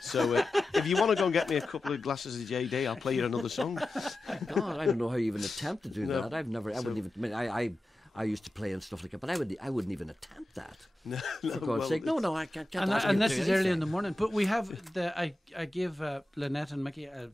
So uh, if you want to go and get me a couple of glasses of JD, I'll play you another song. God, I don't know how you even attempt to do No. that. I've never. I So- wouldn't even. I, mean, I, I, I used to play and stuff like that, but I would. I wouldn't even attempt that. No, For no, God's well, sake, no, no, I can't. can't and, ask that- and this is early in the morning. But we have the I I give uh, Lynette and Mickey a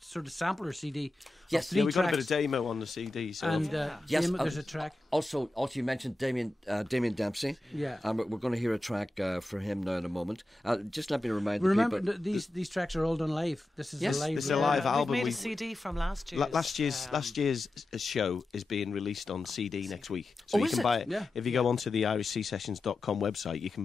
sort of sampler CD. Yes, three yeah, we got a bit of demo on the CD. So And uh, Yes, Damon- uh, there's a track. Also, also you mentioned Damien, uh, Damien Dempsey. Yeah. and we're, we're going to hear a track uh, for him now in a moment. Uh, just let me remind Remember, the people. th- these these tracks are all done live. This is Yes, a live. It's a live We've album. made a CD from last year. La- last year's last year's show is being released on CD next week, so Oh, you is can it? buy it Yeah. if you go onto the irishseasessions.com irascss.com website, you can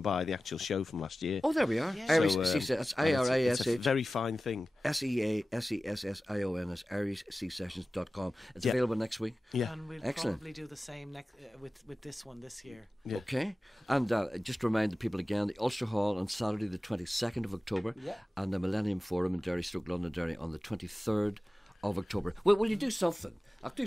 buy the actual show from last year. Oh, there we are. So, Irish um, Sea Sessions. and it's- It's a I-R-I-S-H. very fine thing. S E A S E S S I O N S irishseasessions.com. It's Yeah. available next week. Yeah. And we'll Excellent. probably do the same next, uh, with, with this one this year. Okay. And uh, just remind the people again the Ulster Hall on Saturday, the 22nd of October, Yeah. and the Millennium Forum in Derry, Stoke, London, Derry on the 23rd of October. Well, will you do something? I'll do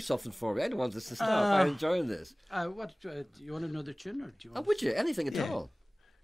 something for me. I don't want this to stop. Uh, I'm enjoying this. Uh, what uh, do you want another tune or do you Want Oh, want? would you? Anything at Yeah. all?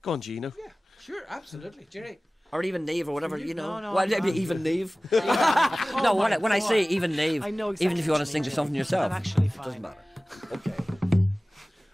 Go on, Gino. Yeah, sure, absolutely, Gerry. Or even Niamh or whatever, you- you know. No, no, well, I'm maybe not. even Niamh. Oh no, when, I, when I say even Niamh, I know even if you want to sing you to something yourself, I'm actually it doesn't matter. Okay.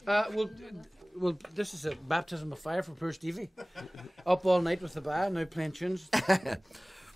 Uh, well, uh, well, this is a baptism of fire for poor Stevie. Up all night with the band, now playing tunes.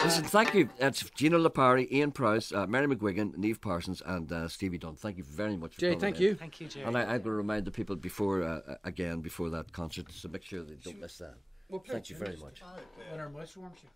Listen, thank you. It's Gino Lupari, Ian Prowse, uh, Mary McGuigan, Niamh Parsons, and uh, Stevie Dunne. Thank you very much for Jay, coming thank in. you. Thank you, Gerry. And I, I'm going to remind the people before, uh, again, before that concert, so make sure they don't miss that. We'll play Thank you very much. When our voice warms you.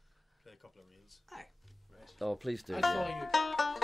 Play a couple of reels. Oh, please do. I yeah. saw you.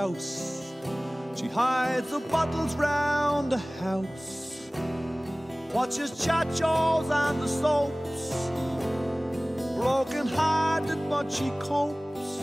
Grouse. She hides the bottles round the house. Watches chachos and the soaps. Broken hearted, but she copes.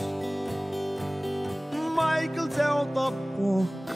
Michael's out of work.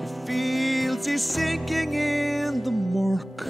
He feels he's sinking in the murk.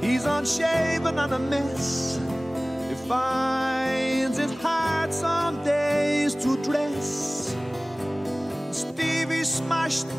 He's unshaven and a mess. He finds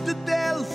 to death,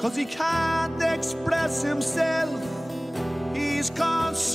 cause he can't express himself. He's consumed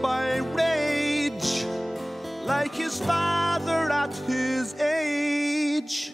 by rage, like his father at his age.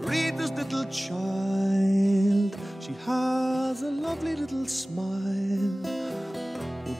Read this little child, she has a lovely little smile.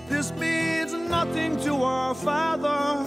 This means nothing to our father,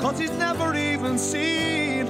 cause he's never even seen.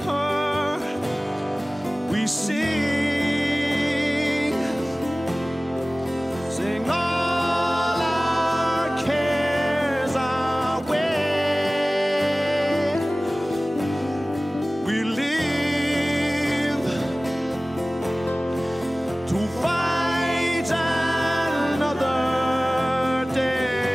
We sing,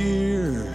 gear.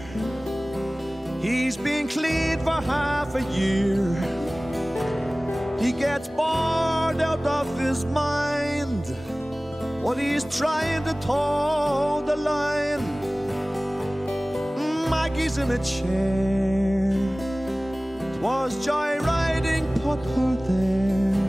He's been clean for half a year. He gets bored out of his mind when he's trying to toe the line. Maggie's in a chair. Twas joyriding put her there.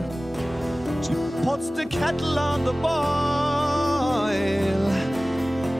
She puts the kettle on the boil,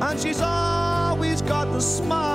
and she's always the smile.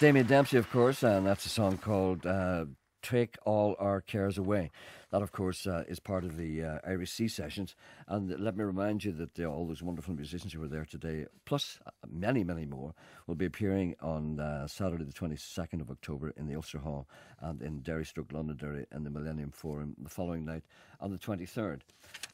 Damien Dempsey, of course, and that's a song called uh, Take All Our Cares Away. That, of course, uh, is part of the uh, Irish Sea Sessions. And let me remind you that all those wonderful musicians who were there today, plus uh, many, many more, will be appearing on uh, Saturday, the 22nd of October, in the Ulster Hall and in Derry Stroke Londonderry in the Millennium Forum the following night on the 23rd.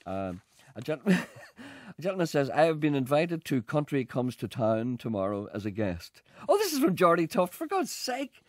Um, a gentleman, a gentleman says, I have been invited to Country Comes to Town tomorrow as a guest. Oh, this is from Geordie Tuft, for God's sake.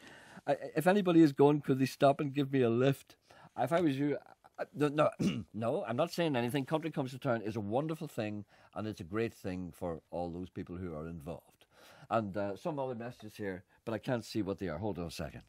I, if anybody is going, could they stop and give me a lift? If I was you, I- no, no, no, I'm not saying anything. Country Comes to Town is a wonderful thing, and it's a great thing for all those people who are involved. And uh, some other messages here, but I can't see what they are. Hold on a second.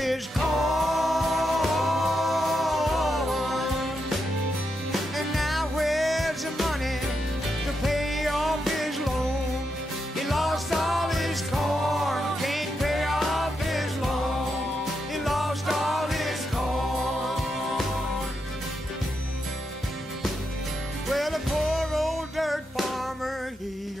Well, the poor old dirt farmer, he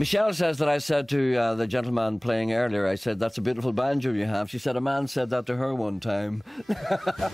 Michelle says that I said to uh, the gentleman playing earlier, I said, That's a beautiful banjo you have. She said, A man said that to her one time.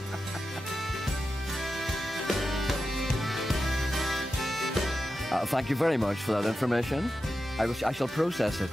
Uh, thank you very much for that information. I, wish, I shall process it.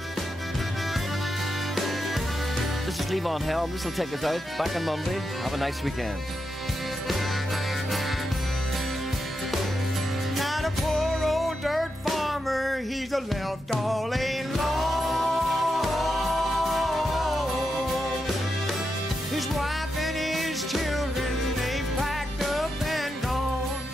This is Levon Helm. This will take us out. Back on Monday. Have a nice weekend. He's a left all alone.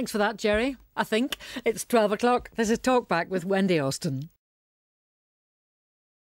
Thanks for that, Gerry. I think it's 12 o'clock. This is Talkback with Wendy Austin.